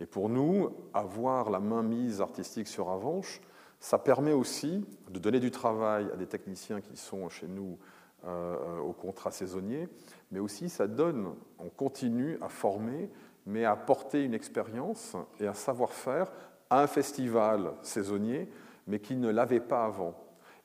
Et pour nous, avoir la main mise artistique sur Avanche, ça permet aussi de donner du travail à des techniciens qui sont chez nous euh, au contrat saisonnier, mais aussi ça donne, on continue à former, mais à porter une expérience et un savoir-faire un festival saisonnier, mais qui ne l'avait pas avant.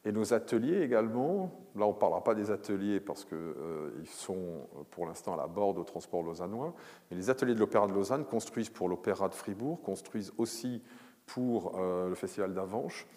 Et nos ateliers également, là on ne parlera pas des ateliers parce qu'ils euh, sont pour l'instant à la borde au transport lausannois, mais les ateliers de l'Opéra de Lausanne construisent pour l'Opéra de Fribourg, construisent aussi pour euh, le Festival d'Avanche.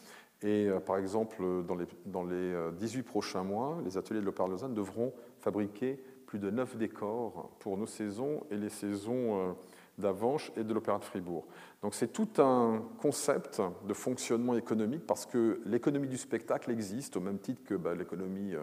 Et euh, par exemple, dans les, dans les 18 prochains mois, les ateliers de l'Opéra de Lausanne devront fabriquer plus de 9 décors pour nos saisons et les saisons d'Avanche et de l'Opéra de Fribourg. Donc c'est tout un concept de fonctionnement économique parce que l'économie du spectacle existe au même titre que bah, l'économie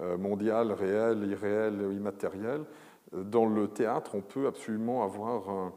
euh, mondiale, réelle, irréelle, immatérielle. Dans le théâtre, on peut absolument avoir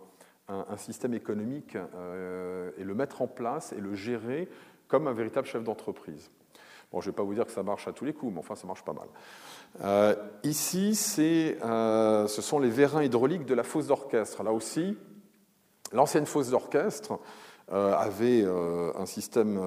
un, système économique euh, et le mettre en place et le gérer comme un véritable chef d'entreprise. Bon, je ne vais pas vous dire que ça marche à tous les coups, mais enfin, ça marche pas mal. Euh, ici, euh, ce sont les vérins hydrauliques de la fosse d'orchestre. Là aussi, l'ancienne fosse d'orchestre euh, avait un système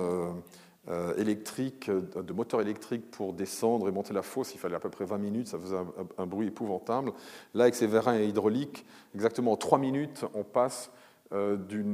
électrique, de moteur électrique pour descendre et monter la fosse. Il fallait à peu près 20 minutes, ça faisait un, bruit épouvantable. Là, avec ces vérins hydrauliques, exactement en 3 minutes, on passe du,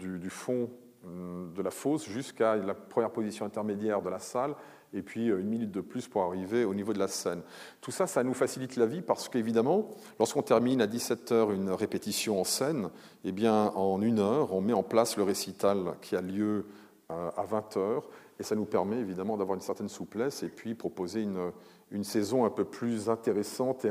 du fond de la fosse jusqu'à la première position intermédiaire de la salle et puis euh, une minute de plus pour arriver au niveau de la scène. Tout ça, ça nous facilite la vie parce qu'évidemment, lorsqu'on termine à 17h une répétition en scène, eh bien, en une heure, on met en place le récital qui a lieu euh, à 20h et ça nous permet évidemment d'avoir une certaine souplesse et puis proposer une, une saison un peu plus intéressante et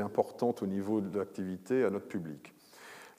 importante au niveau de l'activité à notre public.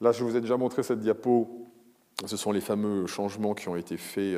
Là, je vous ai déjà montré cette diapo. Ce sont les fameux changements qui ont été faits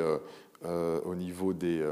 euh, au niveau des,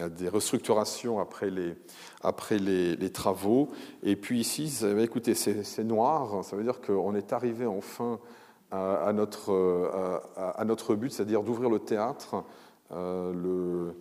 a des restructurations après les, après les, travaux. Et puis ici, écoutez, c'est noir, ça veut dire qu'on est arrivé enfin à, notre, à, notre but, c'est-à-dire d'ouvrir le théâtre euh, le,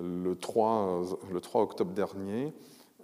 le, 3, le 3 octobre dernier,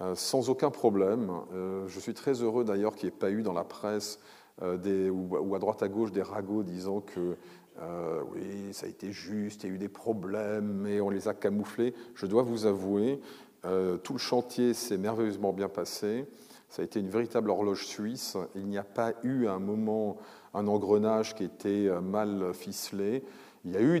euh, sans aucun problème. Euh, je suis très heureux d'ailleurs qu'il n'y ait pas eu dans la presse euh, des, ou, à droite à gauche des ragots disant que euh, oui, ça a été juste, il y a eu des problèmes, mais on les a camouflés. Je dois vous avouer, euh, tout le chantier s'est merveilleusement bien passé. Ça a été une véritable horloge suisse. Il n'y a pas eu à un moment un engrenage qui était euh, mal ficelé. Il y a eu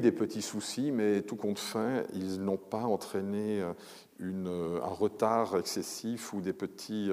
des petits soucis, mais tout compte fait, ils n'ont pas entraîné une, un retard excessif ou des petits,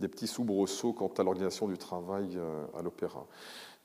des petits soubresauts quant à l'organisation du travail à l'opéra.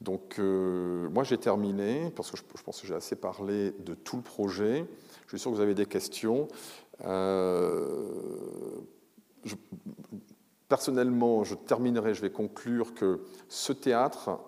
Donc, moi, j'ai terminé, parce que je, pense que j'ai assez parlé de tout le projet. Je suis sûr que vous avez des questions. Je, personnellement, je terminerai, je vais conclure que ce théâtre,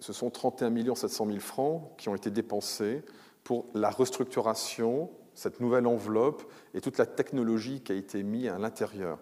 ce sont 31 700 000 francs qui ont été dépensés pour la restructuration, cette nouvelle enveloppe et toute la technologie qui a été mise à l'intérieur.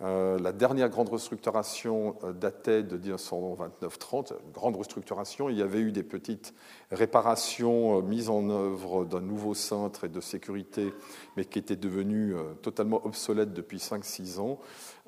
Euh, la dernière grande restructuration euh, datait de 1929-30, une grande restructuration. Il y avait eu des petites réparations euh, mises en œuvre d'un nouveau centre et de sécurité, mais qui étaient devenues totalement obsolètes depuis 5-6 ans.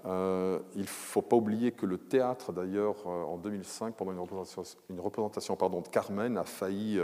il ne faut pas oublier que le théâtre, d'ailleurs, en 2005, pendant une représentation, de Carmen, a failli,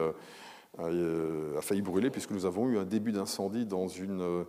a failli brûler, puisque nous avons eu un début d'incendie dans une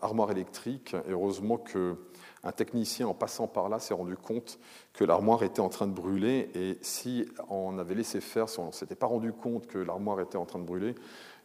armoire électrique. Heureusement que un technicien, en passant par là, s'est rendu compte que l'armoire était en train de brûler. Et si on avait laissé faire, si on ne s'était pas rendu compte que l'armoire était en train de brûler,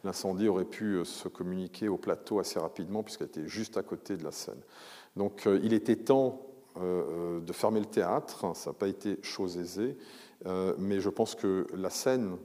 l'incendie aurait pu euh, se communiquer au plateau assez rapidement, puisqu'elle était juste à côté de la scène. Donc euh, il était temps euh, de fermer le théâtre. Ça n'a pas été chose aisée. mais je pense que la scène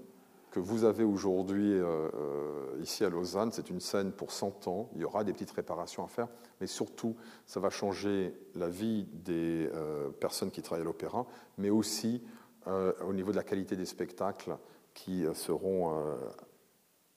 que vous avez aujourd'hui euh, euh, ici à Lausanne, c'est une scène pour 100 ans. Il y aura des petites réparations à faire, mais surtout, ça va changer la vie des euh, personnes qui travaillent à l'opéra, mais aussi au niveau de la qualité des spectacles qui seront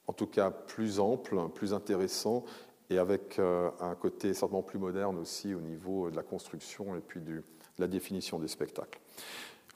en tout cas plus amples, plus intéressants et avec un côté certainement plus moderne aussi au niveau de la construction et puis de la définition des spectacles.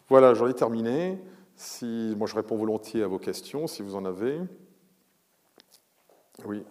Voilà, j'en ai terminé. Si, moi, je réponds volontiers à vos questions, si vous en avez. Oui.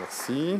Merci.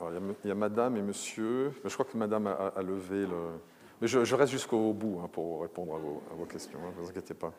il, y a, madame et monsieur. Je crois que madame a, levé le. Mais je, reste jusqu'au bout hein, pour répondre à vos, questions, hein, ne vous inquiétez pas.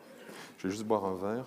Je vais juste boire un verre.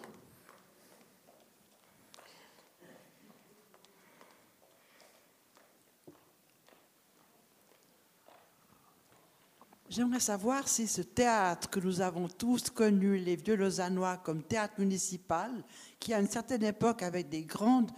J'aimerais savoir si ce théâtre que nous avons tous connu, les vieux Lausannois, comme théâtre municipal, qui à une certaine époque avait des grandes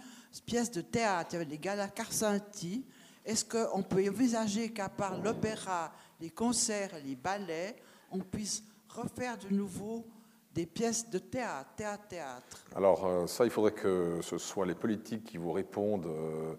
pièces de théâtre, il y avait des galas Carcenti, est-ce qu'on peut envisager qu'à part l'opéra, les concerts, les ballets, on puisse refaire de nouveau des pièces de théâtre, théâtre, théâtre? Alors euh, ça, il faudrait que ce soit les politiques qui vous répondent. Euh,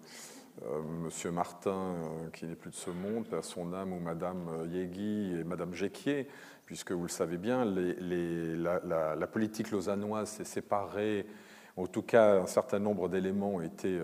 Monsieur Martin, euh, qui n'est plus de ce monde, à son âme, ou Madame euh, Yegui et Madame Jequier, puisque vous le savez bien, la, politique lausannoise s'est séparée, en tout cas un certain nombre d'éléments ont été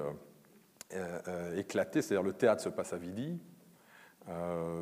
éclatés, c'est-à-dire le théâtre se passe à Vidi,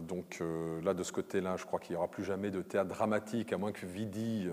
donc là, de ce côté-là, je crois qu'il n'y aura plus jamais de théâtre dramatique, à moins que Vidi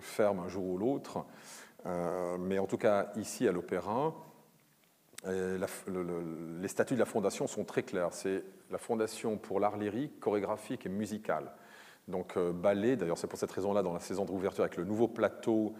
ferme un jour ou l'autre. mais en tout cas, ici à l'Opéra, les statuts de la fondation sont très clairs. C'est la fondation pour l'art lyrique, chorégraphique et musical. Donc euh, ballet, d'ailleurs c'est pour cette raison-là, dans la saison de rouverture avec le nouveau plateau,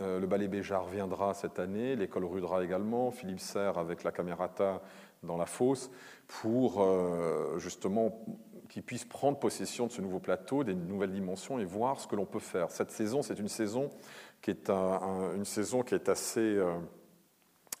euh, le ballet Béjar viendra cette année, l'école Rudra également, Philippe Serre avec la Camerata dans la fosse, pour euh, justement qu'ils puissent prendre possession de ce nouveau plateau, des nouvelles dimensions et voir ce que l'on peut faire. Cette saison, c'est une saison qui est une saison qui est assez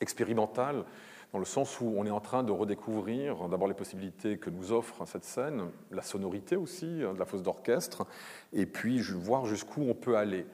expérimentale, dans le sens où on est en train de redécouvrir d'abord les possibilités que nous offre cette scène, la sonorité aussi hein, de la fosse d'orchestre, et puis voir jusqu'où on peut aller.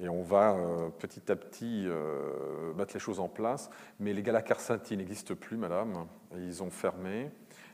Et on va euh, petit à petit euh, mettre les choses en place. Mais les galas Carcinti n'existent plus, madame. Ils ont fermé.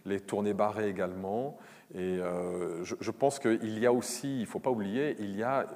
Les tournées barrées également. Et euh, je, pense qu'il y a aussi, il ne faut pas oublier, il y a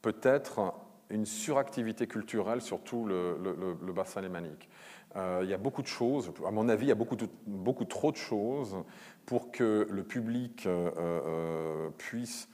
peut-être une suractivité culturelle sur tout le, le bassin lémanique. Euh, il y a beaucoup de choses, à mon avis, il y a beaucoup, trop de choses pour que le public euh, euh, puisse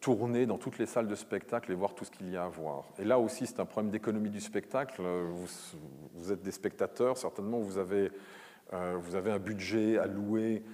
tourner dans toutes les salles de spectacle et voir tout ce qu'il y a à voir. Et là aussi, c'est un problème d'économie du spectacle. Vous, êtes des spectateurs, certainement, vous avez, un budget à louer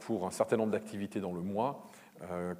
pour un certain nombre d'activités dans le mois.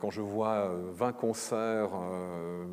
Quand je vois 20 concerts,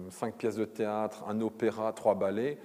5 pièces de théâtre, un opéra, 3 ballets,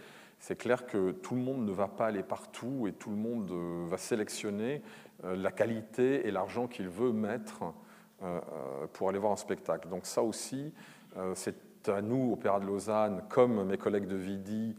c'est clair que tout le monde ne va pas aller partout et tout le monde euh, va sélectionner euh, la qualité et l'argent qu'il veut mettre euh, pour aller voir un spectacle. Donc ça aussi, c'est à nous, Opéra de Lausanne, comme mes collègues de Vidi,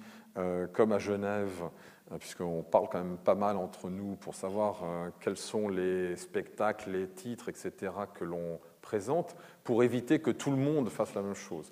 comme à Genève, puisqu'on parle quand même pas mal entre nous pour savoir quels sont les spectacles, les titres, etc., que l'on présente, pour éviter que tout le monde fasse la même chose.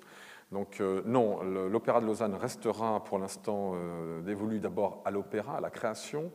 Donc non, l'Opéra de Lausanne restera pour l'instant dévolu d'abord à l'opéra, à la création,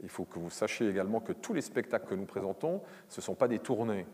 il faut que vous sachiez également que tous les spectacles que nous présentons, ce ne sont pas des tournées.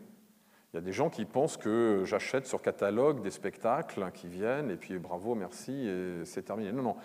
Il y a des gens qui pensent que j'achète sur catalogue des spectacles qui viennent et puis bravo, merci et c'est terminé. Non, non.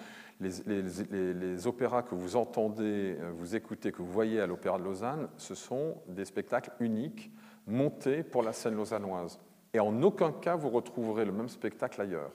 Les, opéras que vous entendez, vous écoutez, que vous voyez à l'Opéra de Lausanne, ce sont des spectacles uniques montés pour la scène lausannoise. Et en aucun cas vous retrouverez le même spectacle ailleurs.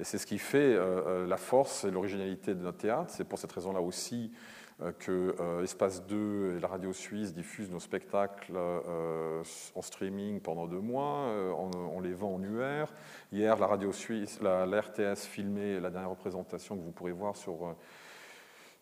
Et c'est ce qui fait euh, euh, la force et l'originalité de notre théâtre. C'est pour cette raison-là aussi euh, que euh, Espace 2 et la radio suisse diffusent nos spectacles en streaming pendant deux mois. On, les vend en UR. Hier, la radio suisse, la, RTS filmait la dernière représentation que vous pourrez voir sur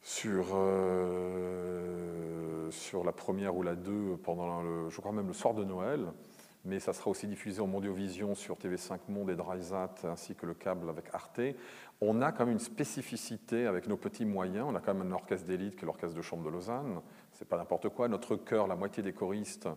sur, sur la première ou la 2 pendant je crois même le soir de Noël mais ça sera aussi diffusé en Mondiovision sur TV5 Monde et Drysat, ainsi que le câble avec Arte. On a quand même une spécificité avec nos petits moyens. On a quand même un orchestre d'élite qui est l'orchestre de chambre de Lausanne. C'est pas n'importe quoi. Notre chœur, la moitié des choristes,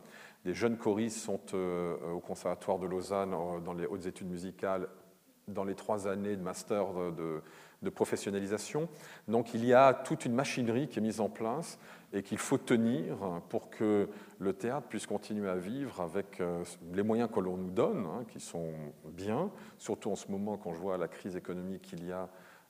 des jeunes choristes sont euh, au Conservatoire de Lausanne euh, dans les hautes études musicales dans les trois années de master de professionnalisation. Donc il y a toute une machinerie qui est mise en place et qu'il faut tenir pour que le théâtre puisse continuer à vivre avec euh, les moyens que l'on nous donne, hein, qui sont bien, surtout en ce moment quand je vois la crise économique qu'il y a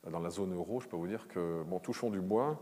dans la zone euro, je peux vous dire que, bon, touchons du bois,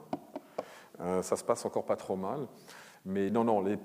euh, ça se passe encore pas trop mal. Mais non, non, les,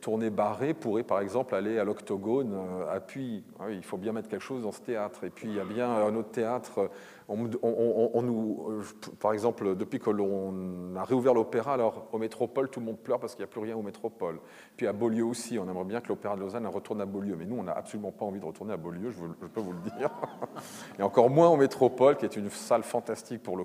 tournées barrées pourraient par exemple aller à l'octogone euh, Puy. Ah il faut bien mettre quelque chose dans ce théâtre. Et puis il y a bien un autre théâtre. On, nous, euh, par exemple, depuis que l'on a réouvert l'opéra, alors au métropole, tout le monde pleure parce qu'il n'y a plus rien au métropole. Puis à Beaulieu aussi, on aimerait bien que l'opéra de Lausanne retourne à Beaulieu. Mais nous, on n'a absolument pas envie de retourner à Beaulieu, je, je peux vous le dire. Et encore moins au métropole, qui est une salle fantastique pour le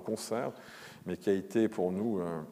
concert, mais qui a été pour nous. Euh,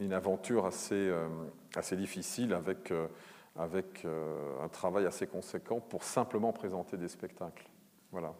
une aventure assez, euh, assez difficile avec, euh, avec euh, un travail assez conséquent pour simplement présenter des spectacles. Voilà.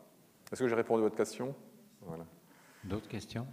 Est-ce que j'ai répondu à votre question? Voilà. D'autres questions?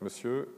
Monsieur?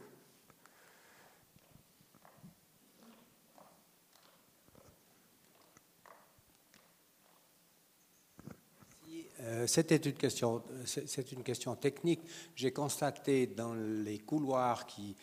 C'était une question, c'est une question technique. J'ai constaté dans les couloirs qui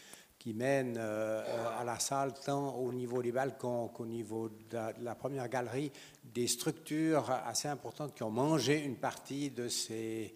qui mène euh, à la salle, tant au niveau des balcons qu'au niveau de la, première galerie, des structures assez importantes qui ont mangé une partie de, ces,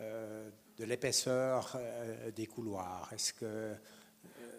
euh, de l'épaisseur euh, des couloirs. Est-ce que.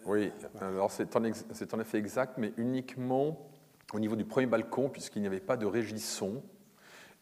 oui, alors c'est en, en, effet exact, mais uniquement au niveau du premier balcon, puisqu'il n'y avait pas de régisson.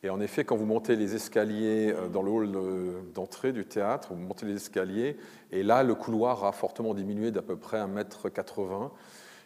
Et en effet, quand vous montez les escaliers euh, dans le hall d'entrée du théâtre, vous montez les escaliers, et là, le couloir a fortement diminué d'à peu près 1m80,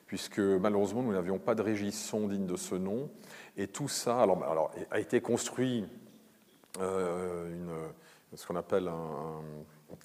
puisque malheureusement, nous n'avions pas de régisson digne de ce nom. Et tout ça alors, alors a été construit euh, ce qu'on appelle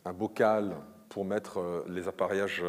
un, bocal pour mettre euh, les appareillages,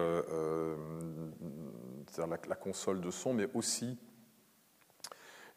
c'est-à-dire la, console de son, mais aussi euh,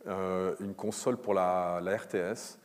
une console pour la, RTS,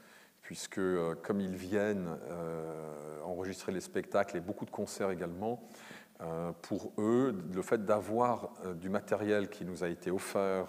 puisque euh, comme ils viennent euh, enregistrer les spectacles et beaucoup de concerts également, pour eux, le fait d'avoir du matériel qui nous a été offert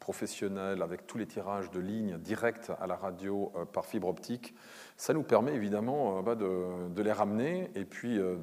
professionnel avec tous les tirages de lignes directes à la radio par fibre optique, ça nous permet évidemment euh, bah, de, les ramener et puis euh,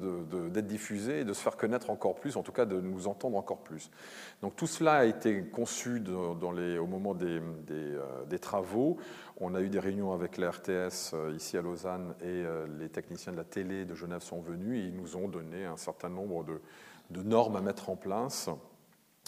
d'être diffusés et de se faire connaître encore plus, en tout cas de nous entendre encore plus. Donc tout cela a été conçu au moment des, euh, travaux. On a eu des réunions avec la RTS ici à Lausanne et les techniciens de la télé de Genève sont venus et ils nous ont donné un certain nombre de normes à mettre en place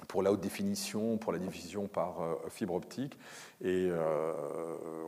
pour la haute définition, pour la diffusion par euh, fibre optique. Et euh,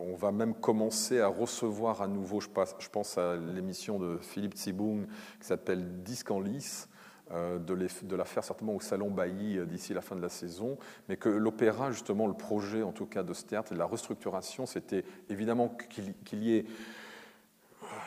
on va même commencer à recevoir à nouveau, je, pense à l'émission de Philippe Tsiboung qui s'appelle Disque en lice, euh, de, la faire certainement au Salon Bailly d'ici la fin de la saison, mais que l'opéra, justement, le projet en tout cas de ce théâtre la restructuration, c'était évidemment qu'il y ait,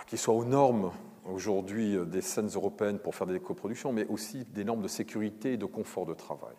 qu'il soit aux normes aujourd'hui des scènes européennes pour faire des coproductions, mais aussi des normes de sécurité et de confort de travail.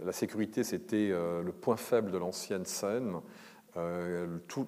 La sécurité, c'était euh, le point faible de l'ancienne scène. Euh, tout,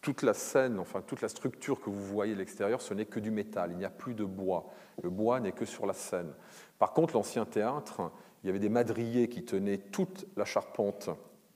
toute la scène, enfin toute la structure que vous voyez à l'extérieur, ce n'est que du métal, il n'y a plus de bois. Le bois n'est que sur la scène. Par contre, l'ancien théâtre, il y avait des madriers qui tenaient toute la charpente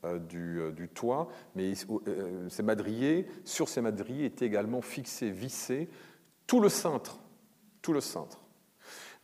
euh, du, toit, mais ces madriers, sur ces madriers étaient également fixés, vissés, tout le cintre, tout le cintre.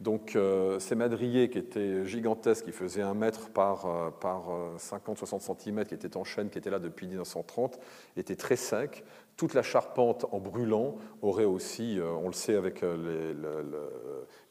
Donc ces madriers qui étaient gigantesques, qui faisaient un mètre par, par 50-60 cm, qui étaient en chêne, qui étaient là depuis 1930, étaient très secs. Toute la charpente en brûlant aurait aussi, on le sait avec les,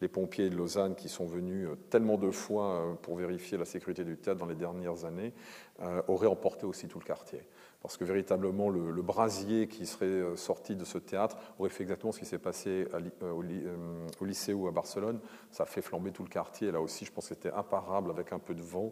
les, pompiers de Lausanne qui sont venus tellement de fois pour vérifier la sécurité du théâtre dans les dernières années, euh, aurait emporté aussi tout le quartier. Parce que véritablement, le, brasier qui serait euh, sorti de ce théâtre aurait fait exactement ce qui s'est passé euh, au, lycée ou à Barcelone. Ça a fait flamber tout le quartier. Là aussi, je pense que c'était imparable avec un peu de vent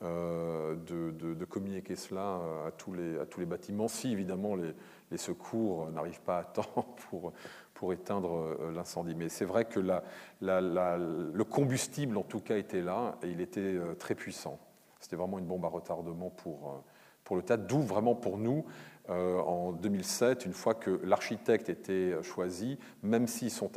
de, communiquer cela à tous, les, bâtiments, si évidemment les, secours n'arrivent pas à temps pour, éteindre l'incendie. Mais c'est vrai que le combustible, en tout cas, était là et il était très puissant. C'était vraiment une bombe à retardement pour, euh, pour le théâtre, d'où vraiment pour nous, euh, en 2007, une fois que l'architecte était choisi, même s'ils sont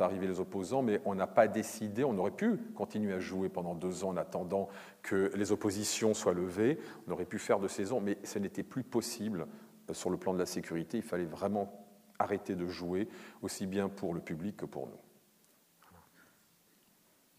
arrivés les opposants, mais on n'a pas décidé, on aurait pu continuer à jouer pendant deux ans en attendant que les oppositions soient levées, on aurait pu faire de saison, mais ce n'était plus possible euh, sur le plan de la sécurité, il fallait vraiment arrêter de jouer, aussi bien pour le public que pour nous.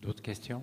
D'autres questions?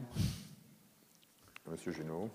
Monsieur Génaud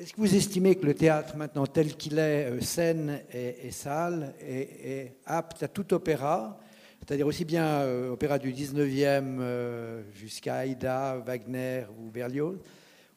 Est-ce que vous estimez que le théâtre, maintenant tel qu'il est, euh, scène et, salle, est, apte à tout opéra C'est-à-dire aussi bien euh, opéra du 19e euh, jusqu'à Aïda, Wagner ou Berlioz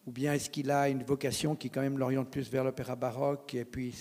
Ou bien est-ce qu'il a une vocation qui quand même l'oriente plus vers l'opéra baroque et puis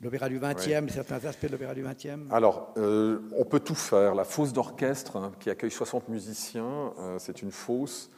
l'opéra du 20e, certains aspects de l'opéra du 20e Alors, on peut tout faire. La fosse d'orchestre, hein, qui accueille 60 musiciens, c'est une fosse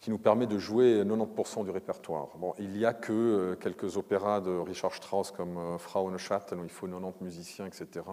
qui nous permet de jouer 90% du répertoire. Bon, il n'y a que euh, quelques opéras de Richard Strauss comme euh, Frauenschatten, où il faut 90 musiciens, etc.,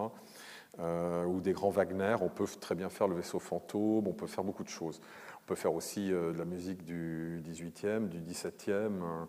euh, ou des grands Wagner. On peut très bien faire le vaisseau fantôme, on peut faire beaucoup de choses. On peut faire aussi de la musique du 18e, du 17e,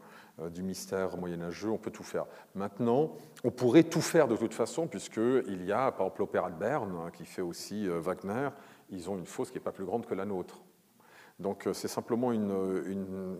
du mystère moyenâgeux, on peut tout faire. Maintenant, on pourrait tout faire de toute façon, puisqu'il y a, par exemple, l'Opéra de Berne, hein, qui fait aussi Wagner, ils ont une fosse qui n'est pas plus grande que la nôtre. Donc euh, c'est simplement une,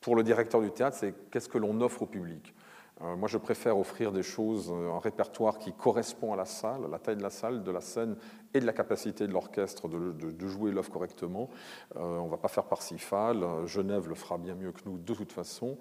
pour, le directeur du théâtre, c'est qu'est-ce que l'on offre au public. Euh, moi, je préfère offrir des choses, euh, un répertoire qui correspond à la salle, à la taille de la salle, de la scène et de la capacité de l'orchestre de, jouer l'œuvre correctement. on ne va pas faire Parsifal, Genève le fera bien mieux que nous de toute façon.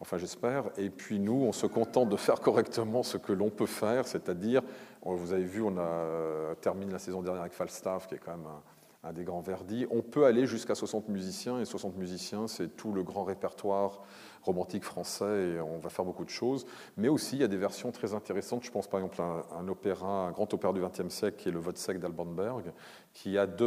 Enfin, j'espère. Et puis nous, on se contente de faire correctement ce que l'on peut faire, c'est-à-dire, vous avez vu, on a terminé la saison dernière avec Falstaff, qui est quand même un, un des grands Verdi. On peut aller jusqu'à 60 musiciens, et 60 musiciens, c'est tout le grand répertoire romantique français, et on va faire beaucoup de choses. Mais aussi, il y a des versions très intéressantes. Je pense par exemple à un, opéra, un grand opéra du XXe siècle, qui est le Vodsec d'Albanberg, qui a deux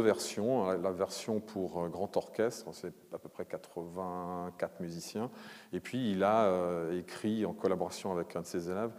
versions. La version pour euh, grand orchestre, c'est à peu près 84 musiciens. Et puis, il a euh, écrit, en collaboration avec un de ses élèves,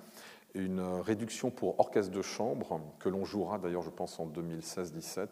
une réduction pour orchestre de chambre, que l'on jouera d'ailleurs, je pense, en 2016-17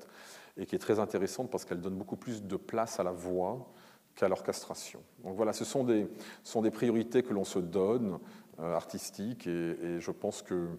et qui est très intéressante parce qu'elle donne beaucoup plus de place à la voix qu'à l'orchestration. Donc voilà, ce sont des, sont des priorités que l'on se donne, euh, artistiques, et, je pense que euh,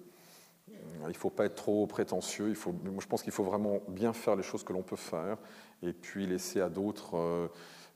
il ne faut pas être trop prétentieux. Il faut, je pense qu'il faut vraiment bien faire les choses que l'on peut faire, et puis laisser à d'autres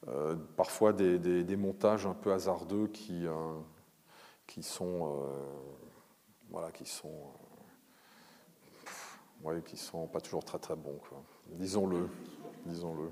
euh, parfois des, des, montages un peu hasardeux qui, qui sont, voilà, qui sont oui, qui sont pas toujours très très bons. Disons-le, disons-le.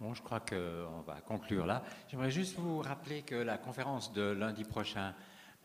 Bon, je crois qu'on va conclure là. J'aimerais juste vous rappeler que la conférence de lundi prochain,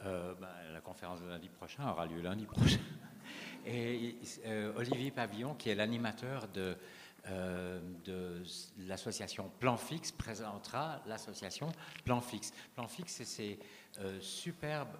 euh, ben, la conférence de lundi prochain aura lieu lundi prochain. Et euh, Olivier Pavillon, qui est l'animateur de, euh, de l'association Plan Fixe, présentera l'association Plan Fixe. Plan Fixe, c'est ces superbes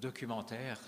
documentaires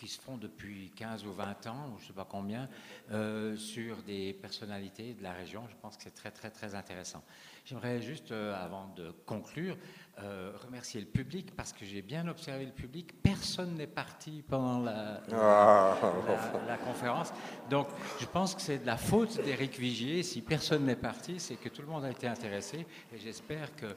qui se font depuis 15 ou 20 ans, ou je ne sais pas combien, euh, sur des personnalités de la région. Je pense que c'est très, très, très intéressant. J'aimerais juste, euh, avant de conclure, euh, remercier le public parce que j'ai bien observé le public. Personne n'est parti pendant la, Ah. la- la conférence. Donc, je pense que c'est de la faute d'Éric Vigier. Si personne n'est parti, c'est que tout le monde a été intéressé. Et j'espère que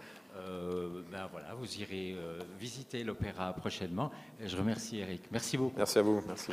ben voilà, vous irez euh, visiter l'opéra prochainement. Et je remercie Eric. Merci beaucoup. Merci à vous. Merci.